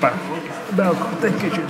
Hoppá, beakadt egy kicsit.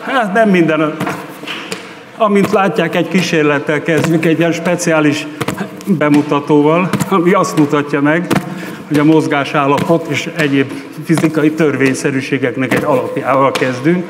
Hát nem minden. Amint látják, egy kísérlettel kezdjük, egy ilyen speciális bemutatóval, ami azt mutatja meg, hogy a mozgás állapot és egyéb fizikai törvényszerűségeknek egy alapjával kezdünk.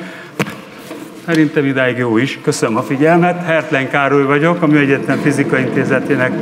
Szerintem idáig jó is. Köszönöm a figyelmet. Hertlen Károly vagyok, a Műegyetem Fizikai Intézetének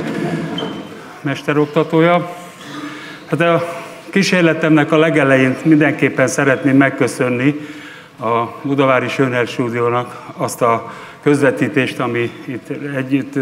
mesteroktatója. Hát a kísérletemnek a legelején mindenképpen szeretném megköszönni a Budavári Stúdiónak azt a közvetítést, ami itt együtt,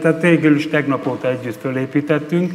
tehát végül is tegnap óta együtt fölépítettünk.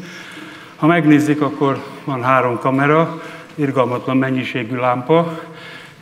Ha megnézik, akkor van három kamera, irgalmatlan mennyiségű lámpa,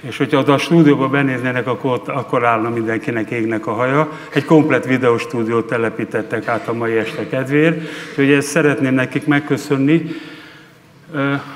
és hogyha oda a stúdióba benéznének, akkor, ott, akkor állna mindenkinek égnek a haja. Egy komplet videóstúdiót telepítettek át a mai este kedvéért, úgyhogy ezt szeretném nekik megköszönni.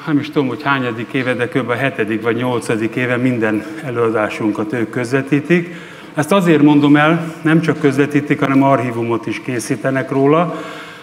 Nem is tudom, hogy hányadik éve, de kb. a hetedik vagy nyolcadik éve minden előadásunkat ők közvetítik. Ezt azért mondom el, nem csak közvetítik, hanem archívumot is készítenek róla.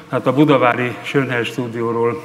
Tehát a Budavári Schönhely stúdióról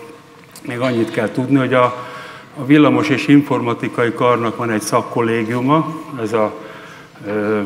még annyit kell tudni, hogy a a villamos és informatikai karnak van egy szakkollégiuma, ez a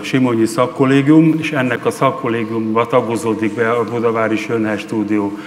Simonyi szakkollégium, és ennek a szakkollégiumba tagozódik be a Budavári Sönhely stúdió.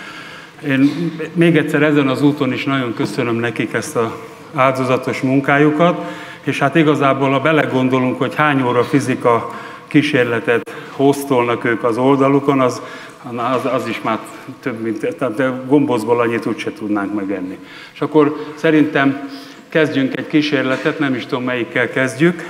Én még egyszer ezen az úton is nagyon köszönöm nekik ezt a áldozatos munkájukat, és hát igazából, ha belegondolunk, hogy hány óra fizika kísérletet hoztolnak ők az oldalukon, az, az, az is már több, mint, tehát gombozból annyit úgyse tudnánk megenni. És akkor szerintem kezdjünk egy kísérletet, nem is tudom melyikkel kezdjük,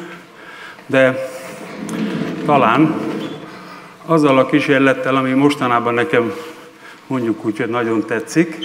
de talán azzal a kísérlettel, ami mostanában nekem mondjuk úgy, hogy nagyon tetszik.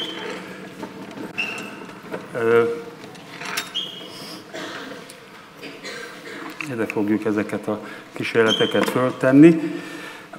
Ide fogjuk ezeket a kísérleteket föltenni.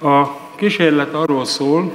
A kísérlet arról szól,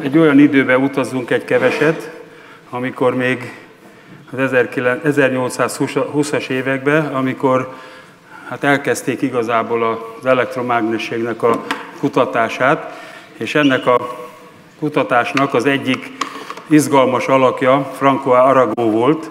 egy olyan időbe utazunk egy keveset, amikor még az 1820-as években, amikor hát elkezdték igazából az elektromágnességnek a kutatását, és ennek a kutatásnak az egyik izgalmas alakja Franco Arago volt,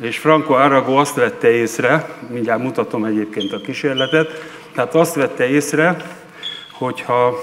és Franco Arago azt vette észre, mindjárt mutatom egyébként a kísérletet, tehát azt vette észre, hogyha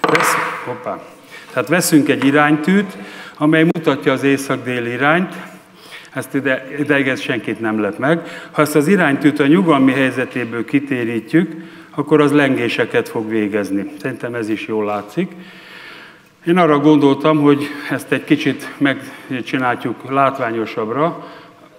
vesz, hoppá, tehát veszünk egy iránytűt, amely mutatja az észak-déli irányt, ezt ide, ideig senkit nem lep meg. Ha ezt az iránytűt a nyugalmi helyzetéből kitérítjük, akkor az lengéseket fog végezni. Szerintem ez is jól látszik. Én arra gondoltam, hogy ezt egy kicsit megcsináljuk látványosabbra.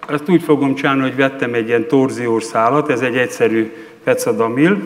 Ezt úgy fogom csinálni, hogy vettem egy ilyen torziós szálat, ez egy egyszerű pecadamil,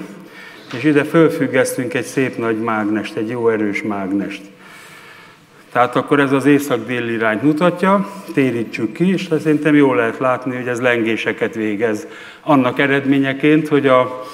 és ide fölfüggesztünk egy szép nagy mágnest, egy jó erős mágnest. Tehát akkor ez az észak-déli irányt mutatja, térítsük ki, és szerintem jól lehet látni, hogy ez lengéseket végez. Annak eredményeként, hogy a,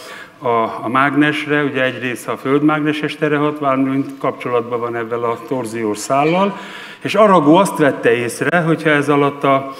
a, a mágnesre, ugye egyrészt a földmágneses terehatványunk kapcsolatban van ebben a torziós szállal, és Aragó azt vette észre, hogyha ez alatt a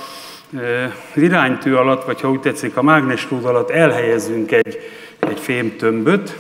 e, iránytű alatt, vagy ha úgy tetszik, a mágnesrúd alatt elhelyezünk egy, egy fémtömböt,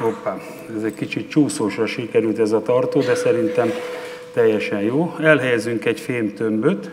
hoppá, ez egy kicsit csúszósra sikerült ez a tartó, de szerintem teljesen jó. Elhelyezünk egy fémtömböt,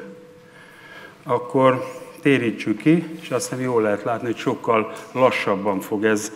akkor térítsük ki, és azt hiszem jól lehet látni, hogy sokkal lassabban fog ez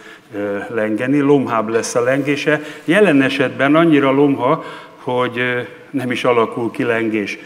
lengeni, lomhább lesz a lengése. Jelen esetben annyira lomha, hogy nem is alakul ki lengés.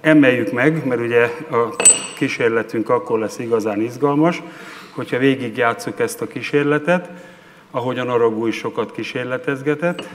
Emeljük meg, mert ugye a kísérletünk akkor lesz igazán izgalmas, hogyha végigjátszuk ezt a kísérletet, ahogyan Aragú is sokat kísérletezgetett.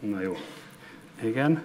Na jó. Igen.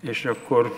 És akkor,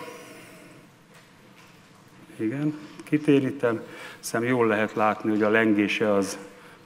igen, kitérítem. Szem jól lehet látni, hogy a lengése az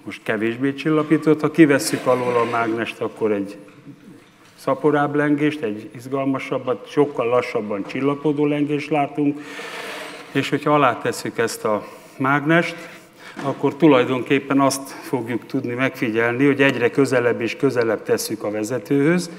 most kevésbé csillapított. Ha kivesszük alól a mágnest, akkor egy szaporább lengést, egy izgalmasabbat, sokkal lassabban csillapodó lengést látunk. És hogyha alá tesszük ezt a mágnest, akkor tulajdonképpen azt fogjuk tudni megfigyelni, hogy egyre közelebb és közelebb tesszük a vezetőhöz,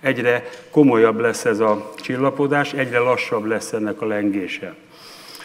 egyre komolyabb lesz ez a csillapodás, egyre lassabb lesz ennek a lengése.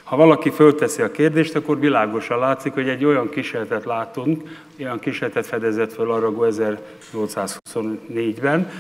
Ha valaki fölteszi a kérdést, akkor világosan látszik, hogy egy olyan kísérletet látunk, olyan kísérletet fedezett fel Arago 1824-ben,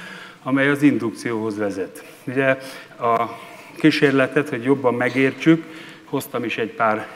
amely az indukcióhoz vezet. Ugye a kísérletet, hogy jobban megértsük, hoztam is egy pár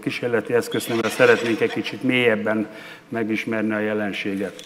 kísérleti eszközt, amivel szeretnénk egy kicsit mélyebben megismerni a jelenséget.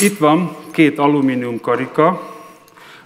Itt van két alumínium karika,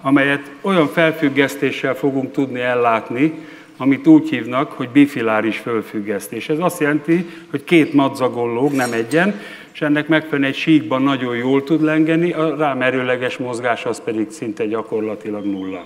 amelyet olyan felfüggesztéssel fogunk tudni ellátni, amit úgy hívnak, hogy bifiláris fölfüggesztés. Ez azt jelenti, hogy két madzagon lóg, nem egyen, és ennek megfelelően egy síkban nagyon jól tud lengeni, a rámerőleges mozgás az pedig szinte gyakorlatilag nulla.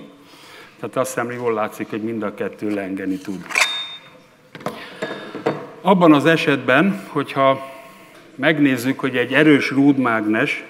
Tehát azt hiszem, jól látszik, hogy mind a kettő lengeni tud. Abban az esetben, hogyha megnézzük, hogy egy erős rúdmágnes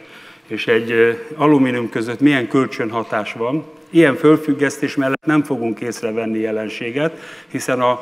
és egy alumínium között milyen kölcsönhatás van, ilyen fölfüggesztés mellett nem fogunk észrevenni jelenséget, hiszen a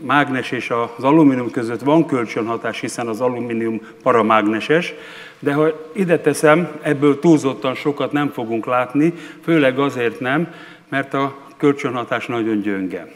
mágnes és az alumínium között van kölcsönhatás, hiszen az alumínium paramágneses, de ha ide teszem, ebből túlzottan sokat nem fogunk látni, főleg azért nem, mert a kölcsönhatás nagyon gyönge.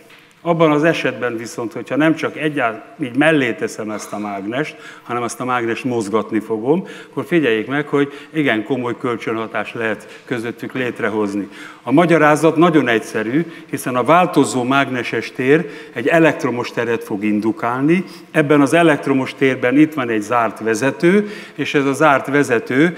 Abban az esetben viszont, hogyha nem csak egyáltalán így mellé teszem ezt a mágnest, hanem ezt a mágnest mozgatni fogom, akkor figyeljék meg, hogy igen komoly kölcsönhatás lehet közöttük létrehozni. A magyarázat nagyon egyszerű, hiszen a változó mágneses tér egy elektromos teret fog indukálni. Ebben az elektromos térben itt van egy zárt vezető, és ez a zárt vezető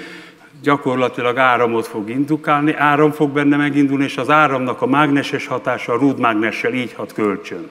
gyakorlatilag áramot fog indukálni, áram fog benne megindulni, és az áramnak a mágneses hatása a rúdmágnessel így hat kölcsön.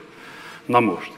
Na most,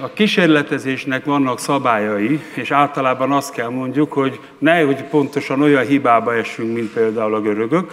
a kísérletezésnek vannak szabályai, és általában azt kell mondjuk, hogy ne, hogy pontosan olyan hibába essünk, mint például a görögök,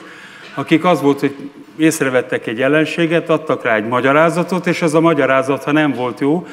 akik az volt, hogy észrevettek egy jelenséget, adtak rá egy magyarázatot, és ez a magyarázat, ha nem volt jó,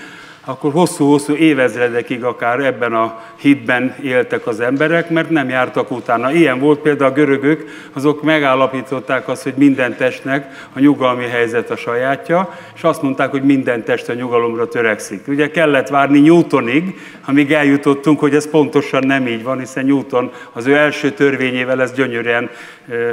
akkor hosszú-hosszú évezredekig akár ebben a hitben éltek az emberek, mert nem jártak utána. Ilyen volt például a görögök, azok megállapították azt, hogy minden testnek a nyugalmi helyzet a sajátja, és azt mondták, hogy minden test a nyugalomra törekszik. Ugye kellett várni Newtonig, amíg eljutottunk, hogy ez pontosan nem így van, hiszen Newton az ő első törvényével ezt gyönyörűen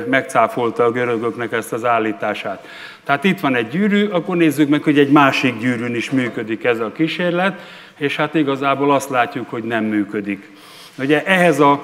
megcáfolta a görögöknek ezt az állítását. Tehát itt van egy gyűrű, akkor nézzük meg, hogy egy másik gyűrűn is működik ez a kísérlet, és hát igazából azt látjuk, hogy nem működik. Ugye ehhez a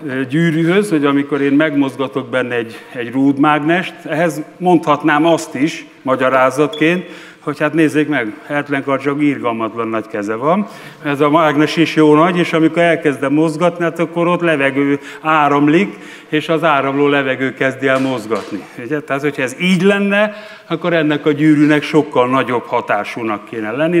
gyűrűhöz, hogy amikor én megmozgatok benne egy, egy rúdmágnest, ehhez mondhatnám azt is magyarázatként, hogy hát nézzék meg, Hertlen csak írgalmatlan nagy keze van, ez a mágnes is jó nagy, és amikor elkezdem mozgatni, hát akkor ott levegő áramlik, és az áramló levegő kezdi el mozgatni. Ugye? Tehát, hogyha ez így lenne, akkor ennek a gyűrűnek sokkal nagyobb hatásúnak kéne lenni.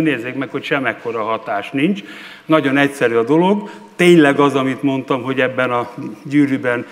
Nézzék meg, hogy semmekkora hatás nincs. Nagyon egyszerű a dolog. Tényleg az, amit mondtam, hogy ebben a gyűrűben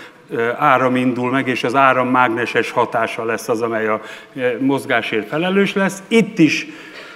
áram indul meg, és az áram mágneses hatása lesz az, amely a mozgásért felelős lesz. Itt is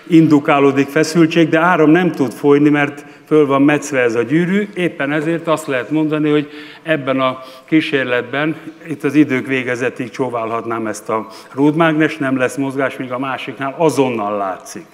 indukálódik feszültség, de áram nem tud folyni, mert föl van metszve ez a gyűrű, éppen ezért azt lehet mondani, hogy ebben a kísérletben, itt az idők végezetig csóválhatnám ezt a rúdmágnes, nem lesz mozgás, míg a másiknál azonnal látszik.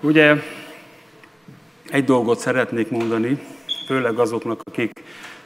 Ugye egy dolgot szeretnék mondani, főleg azoknak, akik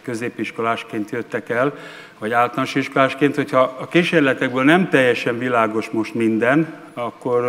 középiskolásként jöttek el, vagy általános iskolásként, hogyha a kísérletekből nem teljesen világos most minden, akkor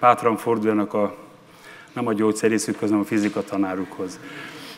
bátran forduljanak a, nem a gyógyszerészük, hanem a fizika tanárukhoz.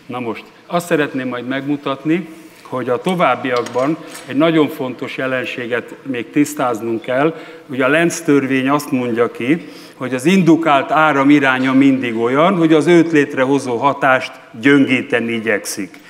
Na most, azt szeretném majd megmutatni, hogy a továbbiakban egy nagyon fontos jelenséget még tisztáznunk kell. Ugye a Lenz törvény azt mondja ki, hogy az indukált áram iránya mindig olyan, hogy az őt létrehozó hatást gyöngíteni igyekszik.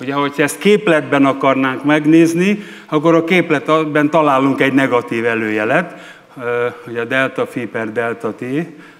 Ugye, hogyha ezt képletben akarnánk megnézni, akkor a képletben találunk egy negatív előjelet, ugye a delta phi per delta t,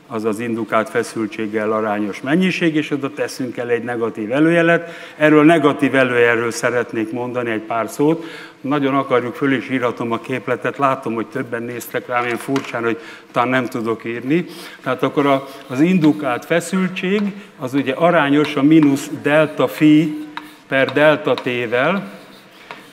az az indukált feszültséggel arányos mennyiség, és oda teszünk el egy negatív előjelet. Erről negatív előjelről szeretnék mondani egy pár szót. Nagyon akarjuk, föl is írhatom a képletet, látom, hogy többen néztek rám, én furcsán, hogy talán nem tudok írni. Tehát akkor az indukált feszültség az ugye arányos a mínusz delta phi per delta t-vel,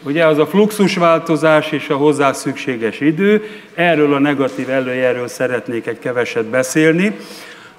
Ugye az a fluxusváltozás és a hozzá szükséges idő, erről a negatív előjelről szeretnék egy keveset beszélni.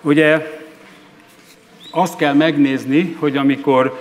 Ugye azt kell megnézni, hogy amikor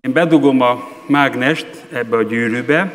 én bedugom a mágnest ebbe a gyűrűbe,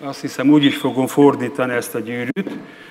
azt hiszem úgy is fogom fordítani ezt a gyűrűt,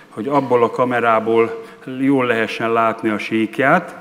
hogy abból a kamerából jól lehessen látni a síkját,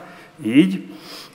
így,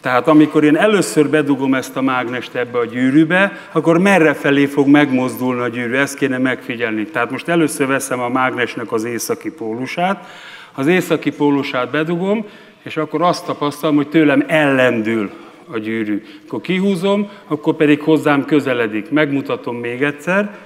tehát amikor én először bedugom ezt a mágnest ebbe a gyűrűbe, akkor merre felé fog megmozdulni a gyűrű, ezt kéne megfigyelni. Tehát most először veszem a mágnesnek az északi pólusát, Az északi pólusát bedugom, és akkor azt tapasztalom, hogy tőlem ellendül a gyűrű. Akkor kihúzom, akkor pedig hozzám közeledik. Megmutatom még egyszer.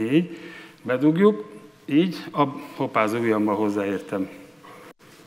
Így, bedugjuk, így, a hoppázó ujjammal hozzáértem.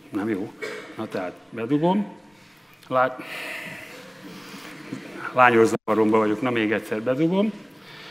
Nem jó. Na tehát, bedugom. Lát... Lányos zavaromba vagyok, na még egyszer bedugom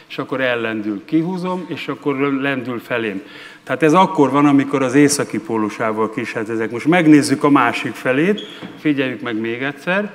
és akkor ellendül. Kihúzom, és akkor lendül felém. Tehát ez akkor van, amikor az északi pólusával kísérletezek. Most megnézzük a másik felét, figyeljük meg még egyszer.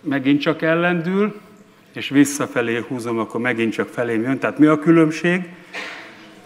Megint csak ellendül, és visszafelé húzom, akkor megint csak felém jön. Tehát mi a különbség?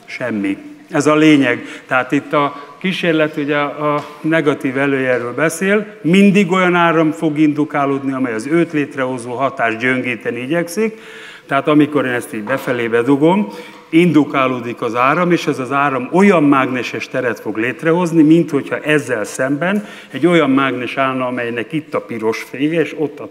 Semmi. Ez a lényeg. Tehát itt a kísérlet ugye a negatív előjelről beszél, mindig olyan áram fog indukálódni, amely az őt létrehozó hatást gyöngíteni igyekszik, tehát amikor én ezt így befelé dugom, indukálódik az áram, és ez az áram olyan mágneses teret fog létrehozni, mint hogyha ezzel szemben egy olyan mágnes állna, amelynek itt a piros fége, és ott a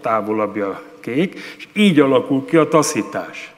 távolabbja kék, és így alakul ki a taszítás.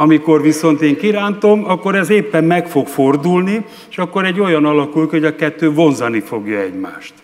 Amikor viszont én kirántom, akkor ez éppen meg fog fordulni, és akkor egy olyan alakul, hogy a kettő vonzani fogja egymást.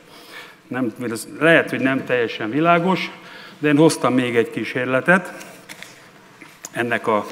Nem, lehet, hogy nem teljesen világos, de én hoztam még egy kísérletet ennek a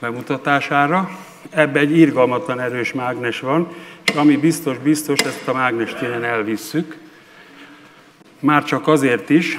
bemutatására. Ebbe egy irgalmatlan erős mágnes van, és ami biztos, biztos, ezt a mágnest innen elvisszük. Már csak azért is,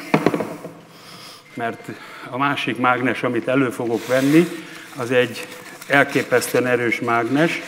mert a másik mágnes, amit elő fogok venni, az egy elképesztően erős mágnes.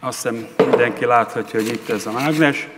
Azt hiszem mindenki láthatja, hogy itt ez a mágnes.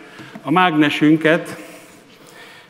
A mágnesünket,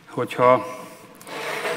hogyha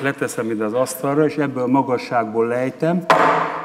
leteszem ide az asztalra, és ebből a magasságból lejtem,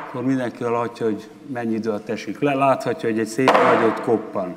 akkor mindenki látja, hogy mennyi idő a tesik le, láthatja, hogy egy szép nagyot koppan.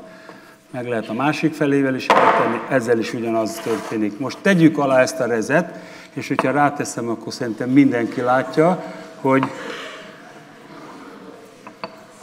Meg lehet a másik felével is eltenni, ezzel is ugyanaz történik. Most tegyük alá ezt a rezet, és hogyha ráteszem, akkor szerintem mindenki látja, hogy,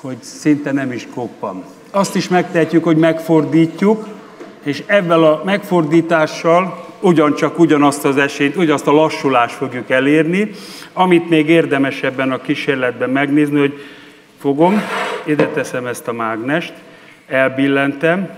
hogy szinte nem is koppan. Azt is megtehetjük, hogy megfordítjuk, és ebben a megfordítással ugyancsak ugyanazt az esélyt, ugyanazt a lassulást fogjuk elérni, amit még érdemes ebben a kísérletben megnézni, hogy fogom, ide teszem ezt a mágnest, elbillentem,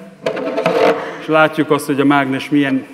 és látjuk azt, hogy a mágnes milyen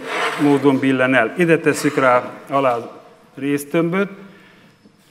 módon billen el. Ide tesszük rá alá résztömböt,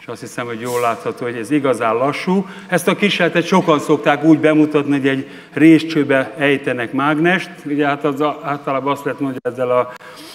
és azt hiszem, hogy jól látható, hogy ez igazán lassú. Ezt a kísérletet sokan szokták úgy bemutatni, hogy egy részcsőbe ejtenek mágnest. Ugye hát az, általában azt lehet mondani, hogy ezzel a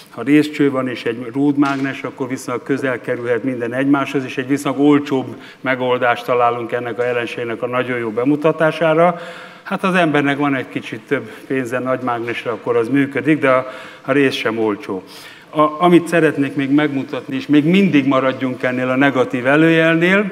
ha részcső van és egy rúdmágnes, akkor viszonylag közel kerülhet minden egymáshoz, és egy viszonylag olcsóbb megoldást találunk ennek a jelenségnek a nagyon jó bemutatására. Hát az embernek van egy kicsit több pénze nagy mágnesre, akkor az működik, de a, rész sem olcsó. A, amit szeretnék még megmutatni, és még mindig maradjunk ennél a negatív előjelnél,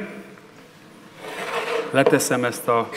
leteszem ezt a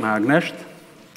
mágnest,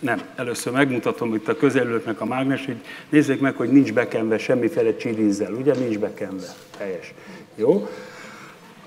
nem, először megmutatom itt a közelülőknek a mágnes, hogy nézzék meg, hogy nincs bekenve semmiféle csirízzel, ugye nincs bekenve. Helyes. Jó?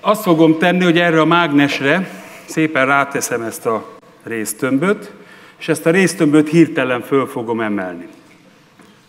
Azt fogom tenni, hogy erre a mágnesre szépen ráteszem ezt a résztömböt, és ezt a résztömböt hirtelen föl fogom emelni.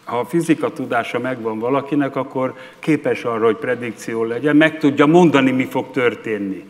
Ha a fizika tudása megvan valakinek, akkor képes arra, hogy predikció legyen, meg tudja mondani, mi fog történni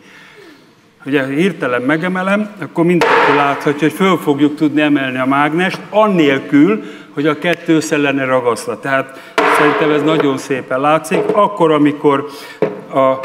ugye hirtelen megemelem, akkor mindenki láthatja, hogy föl fogjuk tudni emelni a mágnest, annélkül, hogy a kettő össze lenne ragasztva. Tehát szerintem ez nagyon szépen látszik. Akkor, amikor a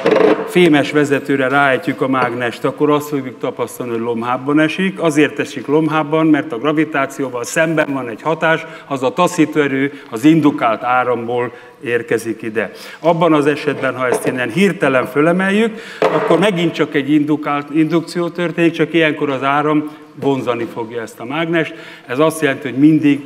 fémes vezetőre ráejtjük a mágnest, akkor azt fogjuk tapasztalni, hogy lomhábban esik. Azért esik lomhábban, mert a gravitációval szemben van egy hatás, az a taszítóerő az indukált áramból érkezik ide. Abban az esetben, ha ezt innen hirtelen fölemeljük, akkor megint csak egy indukált indukció történik, csak ilyenkor az áram vonzani fogja ezt a mágnest. Ez azt jelenti, hogy mindig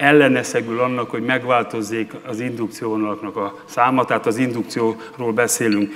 elleneszegül annak, hogy megváltozzék az indukcióvonalaknak a száma, tehát az indukcióról beszélünk.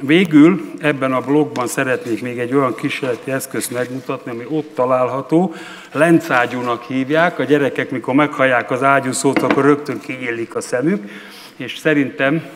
Végül ebben a blogban szeretnék még egy olyan kísérleti eszközt megmutatni, ami ott található. Lencágyúnak hívják. A gyerekek, mikor meghallják az ágyú szót, akkor rögtön kinyílik a szemük. És szerintem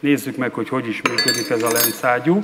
nézzük meg, hogy hogy is működik ez a lencágyú.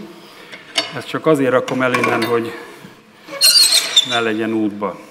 Ezt csak azért rakom el innen, hogy ne legyen útba.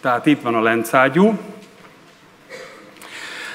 Tehát itt van a lencágyú.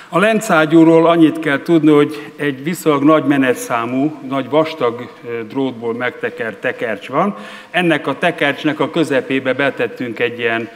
A lencágyúról annyit kell tudni, hogy egy viszonylag nagy menetszámú, nagy vastag drótból megtekert tekercs van. Ennek a tekercsnek a közepébe betettünk egy ilyen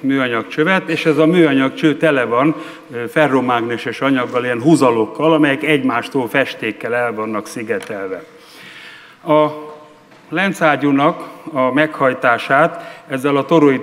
műanyag csövet, és ez a műanyag cső tele van ferromágneses anyaggal, ilyen húzalokkal, amelyek egymástól festékkel el vannak szigetelve. A lencágyúnak a meghajtását ezzel a toroid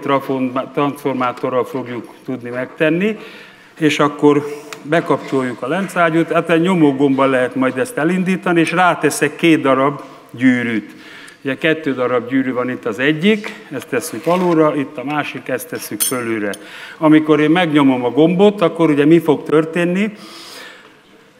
transformátorral fogjuk tudni megtenni, és akkor bekapcsoljuk a lencágyút, hát egy nyomógombbal lehet majd ezt elindítani, és ráteszek két darab gyűrűt. Ugye kettő darab gyűrű van itt az egyik, ezt tesszük alulra, itt a másik, ezt tesszük fölülre. Amikor én megnyomom a gombot, akkor ugye mi fog történni?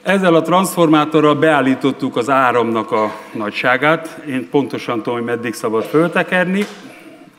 Ezzel a transformátorral beállítottuk az áramnak a nagyságát. Én pontosan tudom, hogy meddig szabad föltekerni.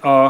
A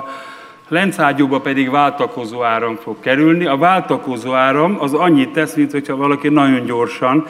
lencágyúba pedig váltakozó áram fog kerülni. A váltakozó áram az annyit tesz, mint hogyha valaki nagyon gyorsan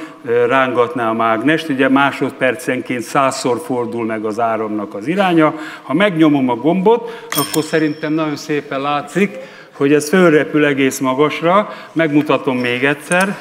rángatná a mágnest. Ugye másodpercenként százszor fordul meg az áramnak az iránya. Ha megnyomom a gombot, akkor szerintem nagyon szépen látszik, hogy ez fölrepül egész magasra. Megmutatom még egyszer.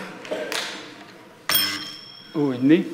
Úgyni.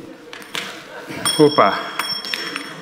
Hoppá.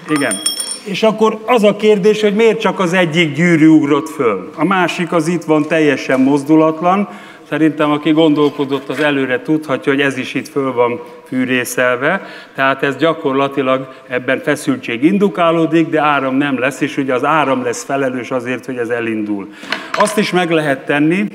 Igen. És akkor az a kérdés, hogy miért csak az egyik gyűrű ugrott föl. A másik az itt van teljesen mozdulatlan. Szerintem, aki gondolkodott, az előre tudhatja, hogy ez is itt föl van fűrészelve. Tehát ez gyakorlatilag ebben feszültség indukálódik, de áram nem lesz, és ugye az áram lesz felelős azért, hogy ez elindul. Azt is meg lehet tenni,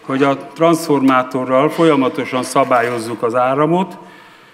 hogy a transformátorral folyamatosan szabályozzuk az áramot,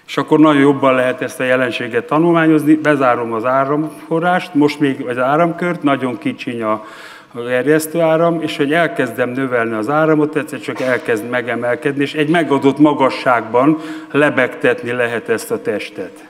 és akkor nagyon jobban lehet ezt a jelenséget tanulmányozni. Bezárom az áramforrást, most még az áramkört, nagyon kicsiny a, a áram, és hogy elkezdem növelni az áramot, egyszer csak elkezd megemelkedni, és egy megadott magasságban lebegtetni lehet ezt a testet.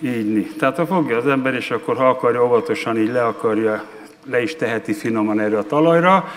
Így. Tehát ha fogja az ember, és akkor ha akarja, óvatosan így le akarja, le is teheti finoman erre a talajra.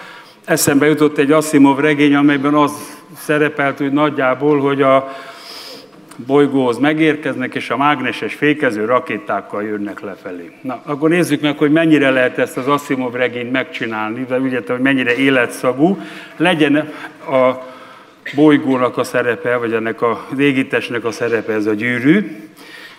Eszembe jutott egy Asimov regény, amelyben az szerepelt, hogy nagyjából, hogy a, bolygóhoz megérkeznek, és a mágneses fékező rakétákkal jönnek lefelé. Na, akkor nézzük meg, hogy mennyire lehet ezt az Asimov regényt megcsinálni, de ugye, hogy mennyire életszagú. Legyen a bolygónak a szerepe, vagy ennek a égitesnek a szerepe ez a gyűrű,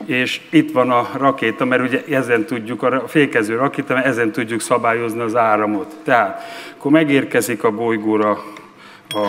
és itt van a rakéta, mert ugye ezen tudjuk, a fékező rakéta, mert ezen tudjuk szabályozni az áramot. Tehát, akkor megérkezik a bolygóra a,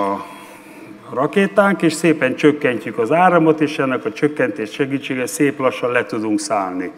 a rakétánk, és szépen csökkentjük az áramot, és ennek a csökkentés segítsége szép lassan le tudunk szállni.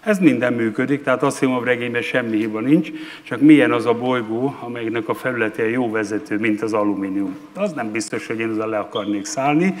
Ez minden működik, tehát Asimov regényben semmi hiba nincs, csak milyen az a bolygó, amelynek a felülete jó vezető, mint az alumínium. Az nem biztos, hogy én ezzel le akarnék szállni.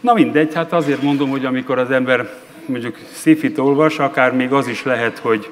Na mindegy, hát azért mondom, hogy amikor az ember mondjuk szifit olvas, akár még az is lehet, hogy,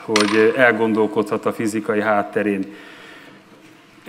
hogy elgondolkodhat a fizikai hátterén.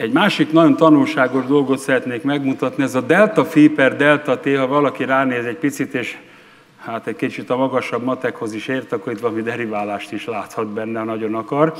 Egy másik nagyon tanulságos dolgot szeretnék megmutatni, ez a delta phi per delta t, ha valaki ránéz egy picit, és hát egy kicsit a magasabb matekhoz is ért, akkor itt valami deriválást is láthat benne, ha nagyon akar.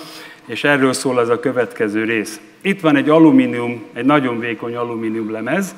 És erről szól ez a következő rész. Itt van egy alumínium, egy nagyon vékony alumínium lemez,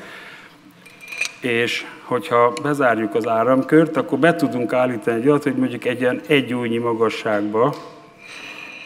és hogyha bezárjuk az áramkört, akkor be tudunk állítani egy olyat, hogy mondjuk egy ilyen egy újnyi magasságba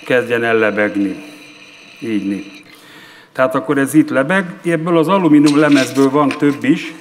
kezdjen ellebegni. Így. Tehát akkor ez itt lebeg, ebből az alumínium lemezből van több is,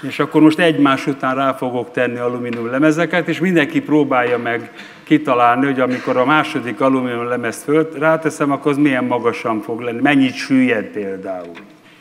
és akkor most egymás után rá fogok tenni alumínium lemezeket, és mindenki próbálja meg kitalálni, hogy amikor a második alumínium lemezt föl ráteszem, akkor az milyen magasan fog lenni, mennyit süllyed például.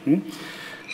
Hm?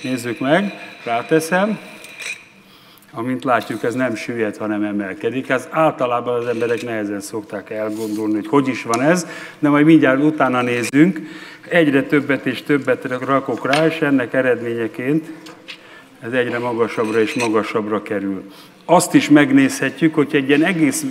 Nézzük meg, ráteszem, amint látjuk, ez nem süllyed, hanem emelkedik. Ez általában az emberek nehezen szokták elgondolni, hogy hogy is van ez, de majd mindjárt utána nézzünk. Egyre többet és többet rakok rá, és ennek eredményeként ez egyre magasabbra és magasabbra kerül. Azt is megnézhetjük, hogy egy ilyen egész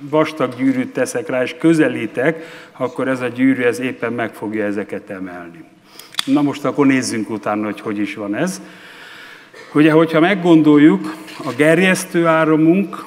vastag gyűrűt teszek rá, és közelítek, akkor ez a gyűrű ez éppen meg fogja ezeket emelni. Na most akkor nézzünk utána, hogy hogy is van ez. Ugye, hogyha meggondoljuk, a gerjesztő áramunk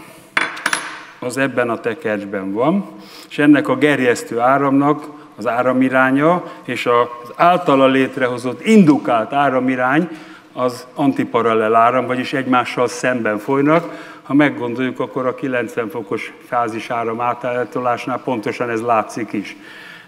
az ebben a tekercsben van, és ennek a gerjesztő áramnak az áramiránya és az általa létrehozott indukált áramirány az antiparalel áram, vagyis egymással szemben folynak. Ha meggondoljuk, akkor a 90 fokos fázis áram átállítolásnál pontosan ez látszik is.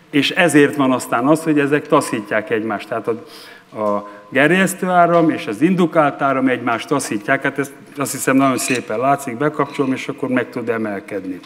És ezért van aztán az, hogy ezek taszítják egymást. Tehát a, a gerjesztő áram és az indukált áram egymást taszítják, hát ezt azt hiszem nagyon szépen látszik, bekapcsolom, és akkor meg tud emelkedni.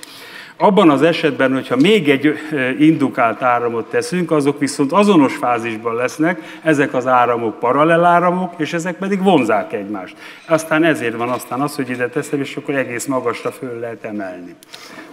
Abban az esetben, hogyha még egy indukált áramot teszünk, azok viszont azonos fázisban lesznek, ezek az áramok paralel áramok, és ezek pedig vonzák egymást. Aztán ezért van aztán az, hogy ide teszem, és akkor egész magasra föl lehet emelni.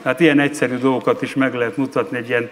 Tehát ilyen egyszerű dolgokat is meg lehet mutatni egy ilyen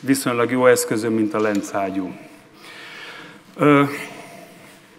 viszonylag jó eszközön, mint a lencágyú.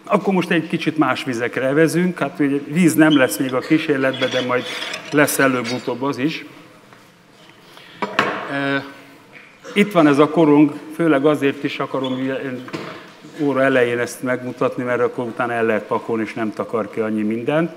Akkor most egy kicsit más vizekre evezünk, hát ugye víz nem lesz még a kísérletben, de majd lesz előbb-utóbb az is. Itt van ez a korong, főleg azért is akarom óra elején ezt megmutatni, mert akkor utána el lehet pakolni, és nem takar ki annyi mindent.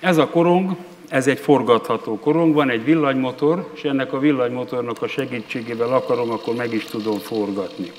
Ez a korong, ez egy forgatható korong, van egy villanymotor, és ennek a villanymotornak a segítségével akarom, akkor meg is tudom forgatni.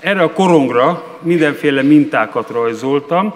Erre a korongra mindenféle mintákat rajzoltam,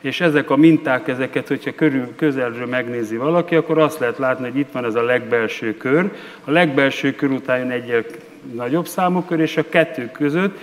és ezek a minták, ezeket, hogyha körül, közelről megnézi valaki, akkor azt lehet látni, hogy itt van ez a legbelső kör. A legbelső kör után jön egy nagyobb számú kör, és a kettő között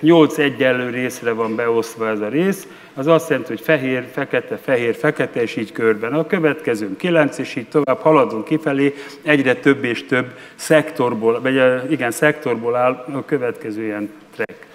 8 egyenlő részre van beosztva ez a rész, az azt jelenti, hogy fehér, fekete, fehér, fekete, és így körben. A következő 9, és így tovább haladunk kifelé, egyre több és több szektorból, vagy igen, szektorból áll a következő ilyen track.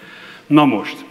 Na most,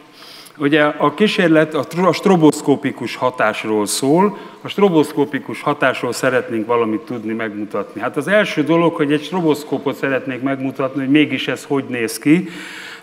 Ugye a kísérlet a stroboszkópikus hatásról szól, a stroboszkópikus hatásról szeretnénk valamit tudni, megmutatni. Hát az első dolog, hogy egy stroboszkópot szeretnék megmutatni, hogy mégis ez hogy néz ki.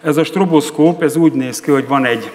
Ez a stroboszkóp, ez úgy néz ki, hogy van egy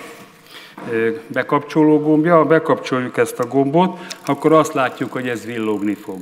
bekapcsoló gombja, ha bekapcsoljuk ezt a gombot, akkor azt látjuk, hogy ez villogni fog.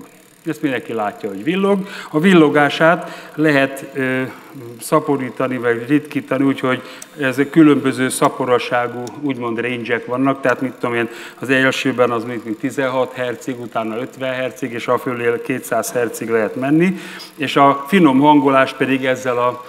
Ezt mindenki látja, hogy villog. A villogását lehet ö, szaporítani, vagy ritkítani, úgyhogy ezek különböző szaporaságú, úgymond range vannak, tehát mit tudom én, az elsőben az mint 16 Hz, utána 50 Hz, és a fölé 200 Hz lehet menni, és a finom hangolás pedig ezzel a,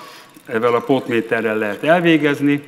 ezzel a potméterrel lehet elvégezni,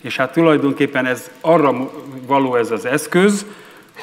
és hát tulajdonképpen ez arra való ez az eszköz,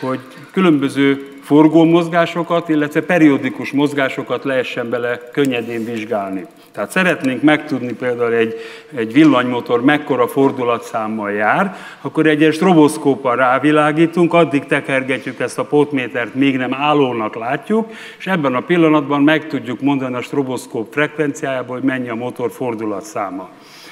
hogy különböző forgómozgásokat, illetve periódikus mozgásokat lehessen bele könnyedén vizsgálni. Tehát szeretnénk megtudni például egy, egy villanymotor mekkora fordulatszámmal jár, akkor egy stroboszkóppal rávilágítunk, addig tekergetjük ezt a potmétert, még nem állónak látjuk, és ebben a pillanatban meg tudjuk mondani a stroboszkóp frekvenciájából, hogy mennyi a motor fordulatszáma.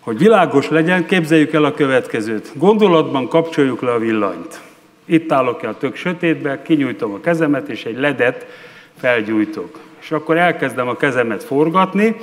Hogy világos legyen, képzeljük el a következőt. Gondolatban kapcsoljuk le a villanyt. Itt állok ki a tök sötétbe, kinyújtom a kezemet, és egy ledet felgyújtok. És akkor elkezdem a kezemet forgatni,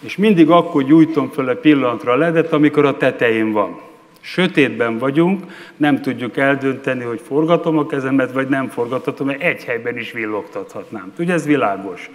és mindig akkor gyújtom föl a pillanatra a ledet, amikor a tetején van. Sötétben vagyunk, nem tudjuk eldönteni, hogy forgatom a kezemet, vagy nem forgatatom, mert egy helyben is villogtathatnám. Ugye ez világos.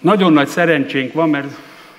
Nagyon nagy szerencsénk van, mert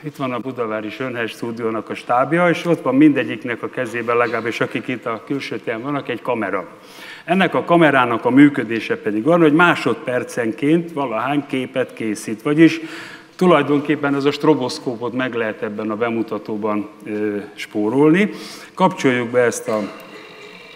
itt van a Budavári Sönhely stúdiónak a stábja, és ott van mindegyiknek a kezében, legalábbis akik itt a külső téren vannak, egy kamera. Ennek a kamerának a működése pedig arra, hogy másodpercenként valahány képet készít, vagyis tulajdonképpen ez a stroboszkópot meg lehet ebben a bemutatóban spórolni. Kapcsoljuk be ezt a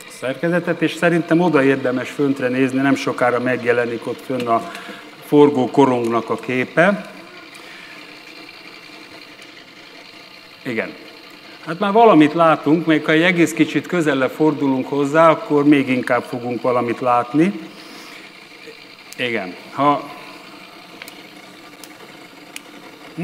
szerkezetet, és szerintem oda érdemes föntre nézni, nem sokára megjelenik ott fönn a forgó korongnak a képe. Igen. Hát már valamit látunk, még ha egy egész kicsit közelle fordulunk hozzá, akkor még inkább fogunk valamit látni. Igen. Ha... Hm?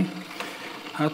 Hát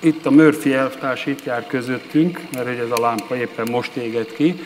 itt a Murphy elvtárs itt jár közöttünk, mert hogy ez a lámpa éppen most éget ki.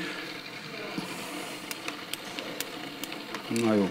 Na jó.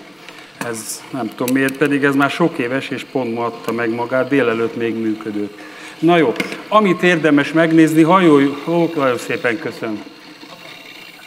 Ez nem tudom miért, pedig ez már sok éves, és pont ma adta meg magát, délelőtt még működött. Na jó, amit érdemes megnézni, hajolj, ó, nagyon szépen köszönöm.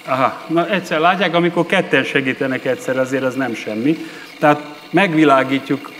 Aha, na egyszer látják, amikor ketten segítenek egyszer, azért az nem semmi. Tehát megvilágítjuk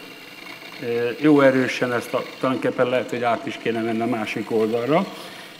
e, jó erősen ezt a, tulajdonképpen lehet, hogy át is kéne menni a másik oldalra,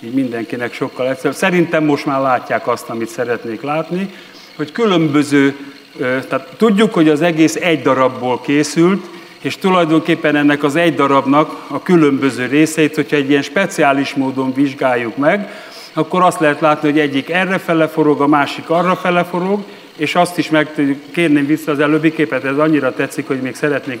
így mindenkinek sokkal egyszerűbb. Szerintem most már látják azt, amit szeretnék látni, hogy különböző, e, tehát tudjuk, hogy az egész egy darabból készült, és tulajdonképpen ennek az egy darabnak a különböző részeit, hogyha egy ilyen speciális módon vizsgáljuk meg, akkor azt lehet látni, hogy egyik erre fele forog, a másik arra fele forog, és azt is meg kérném vissza az előbbi képet, ez annyira tetszik, hogy még szeretnék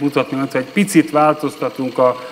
mutatni, hogy egy picit változtatunk a,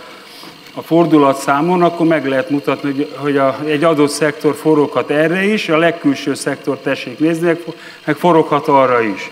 a fordulatszámon, akkor meg lehet mutatni, hogy, hogy a, egy adott szektor foroghat erre is, a legkülső szektor tessék nézni, meg foroghat arra is.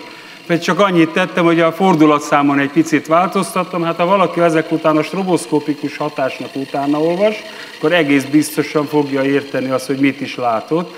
Vagy csak annyit tettem, hogy a fordulatszámon egy picit változtattam. Hát ha valaki ezek után a stroboszkópikus hatásnak utána olvas, akkor egész biztosan fogja érteni azt, hogy mit is látott.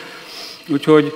Úgyhogy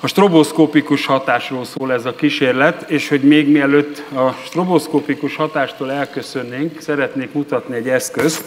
a stroboszkópikus hatásról szól ez a kísérlet, és hogy még mielőtt a stroboszkópikus hatástól elköszönnénk, szeretnék mutatni egy eszközt,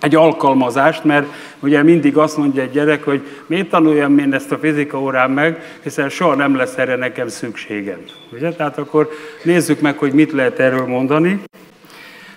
egy alkalmazást, mert ugye mindig azt mondja egy gyerek, hogy miért tanuljam én ezt a fizika órán meg, hiszen soha nem lesz erre nekem szükségem. Ugye? Tehát akkor nézzük meg, hogy mit lehet erről mondani.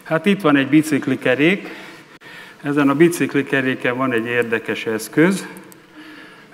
Hát itt van egy biciklikerék, ezen a biciklikeréken van egy érdekes eszköz.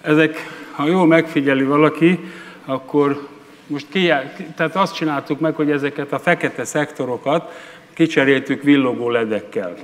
Ezek, ha jól megfigyeli valaki, akkor most ki, tehát azt csináltuk meg, hogy ezeket a fekete szektorokat kicseréltük villogó ledekkel.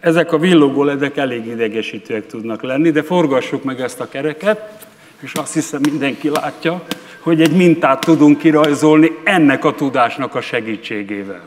Ezek a villogó ledek elég idegesítőek tudnak lenni, de forgassuk meg ezt a kereket, és azt hiszem mindenki látja, hogy egy mintát tudunk kirajzolni ennek a tudásnak a segítségével.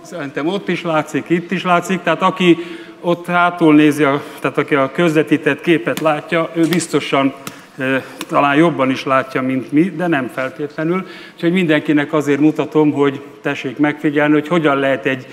Szerintem ott is látszik, itt is látszik, tehát aki ott hátul nézi, tehát aki a közvetített képet látja, ő biztosan e, talán jobban is látja, mint mi, de nem feltétlenül. Úgyhogy mindenkinek azért mutatom, hogy tessék megfigyelni, hogy hogyan lehet egy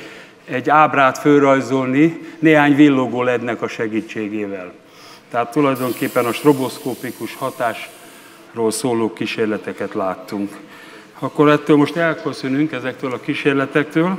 egy ábrát fölrajzolni néhány villogó lednek a segítségével. Tehát tulajdonképpen a stroboszkópikus hatásról szóló kísérleteket láttunk. Akkor ettől most elköszönünk ezektől a kísérletektől.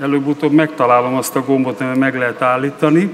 Előbb-utóbb megtalálom azt a gombot, amivel meg lehet állítani.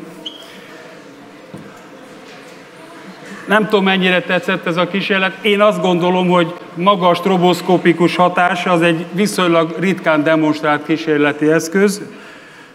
Nem tudom, mennyire tetszett ez a kísérlet. Én azt gondolom, hogy maga a stroboszkópikus hatás az egy viszonylag ritkán demonstrált kísérleti eszköz,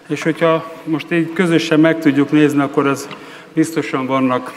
és hogyha most így közösen meg tudjuk nézni, akkor az biztosan vannak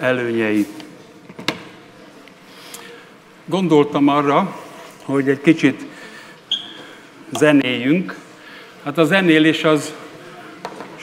előnyei. Gondoltam arra, hogy egy kicsit zenéljünk. Hát a zenélés az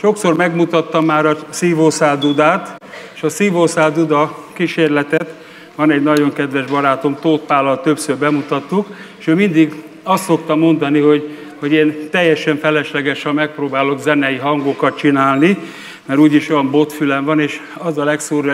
sokszor megmutattam már a szívószáldudát, és a szívószál Duda kísérletet van egy nagyon kedves barátom, Tóth Pállal többször bemutattuk, és ő mindig azt szokta mondani, hogy, hogy én teljesen feleslegesen megpróbálok zenei hangokat csinálni, mert úgyis olyan botfülem van, és az a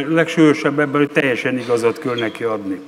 legsúlyosabb ebben, hogy teljesen igazat kell neki adni.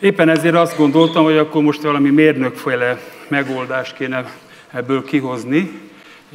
Éppen ezért azt gondoltam, hogy akkor most valami mérnökféle megoldást kéne ebből kihozni,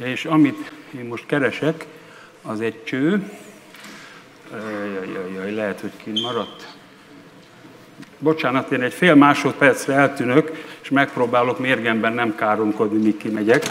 és amit én most keresek, az egy cső, Jaj, jaj, jaj, lehet, hogy kint maradt. Bocsánat, én egy fél másodpercre eltűnök, és megpróbálok mérgemben nem káromkodni, míg kimegyek.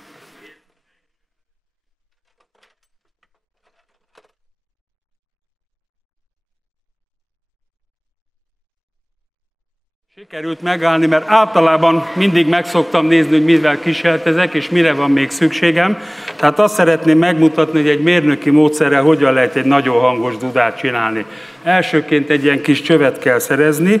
Sikerült megállni, mert általában mindig megszoktam nézni, hogy mivel kísérletezek, és mire van még szükségem. Tehát azt szeretném megmutatni, hogy egy mérnöki módszerrel hogyan lehet egy nagyon hangos dudát csinálni. Elsőként egy ilyen kis csövet kell szerezni,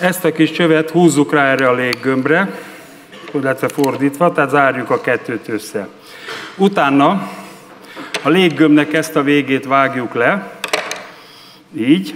ezt a kis csövet húzzuk rá erre a léggömbre, illetve fordítva, tehát zárjuk a kettőt össze. Utána a léggömbnek ezt a végét vágjuk le, így,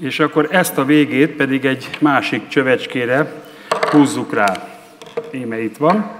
és akkor ezt a végét pedig egy másik csövecskére húzzuk rá. Íme itt van.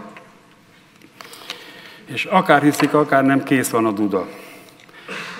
És akár hiszik, akár nem, kész van a duda.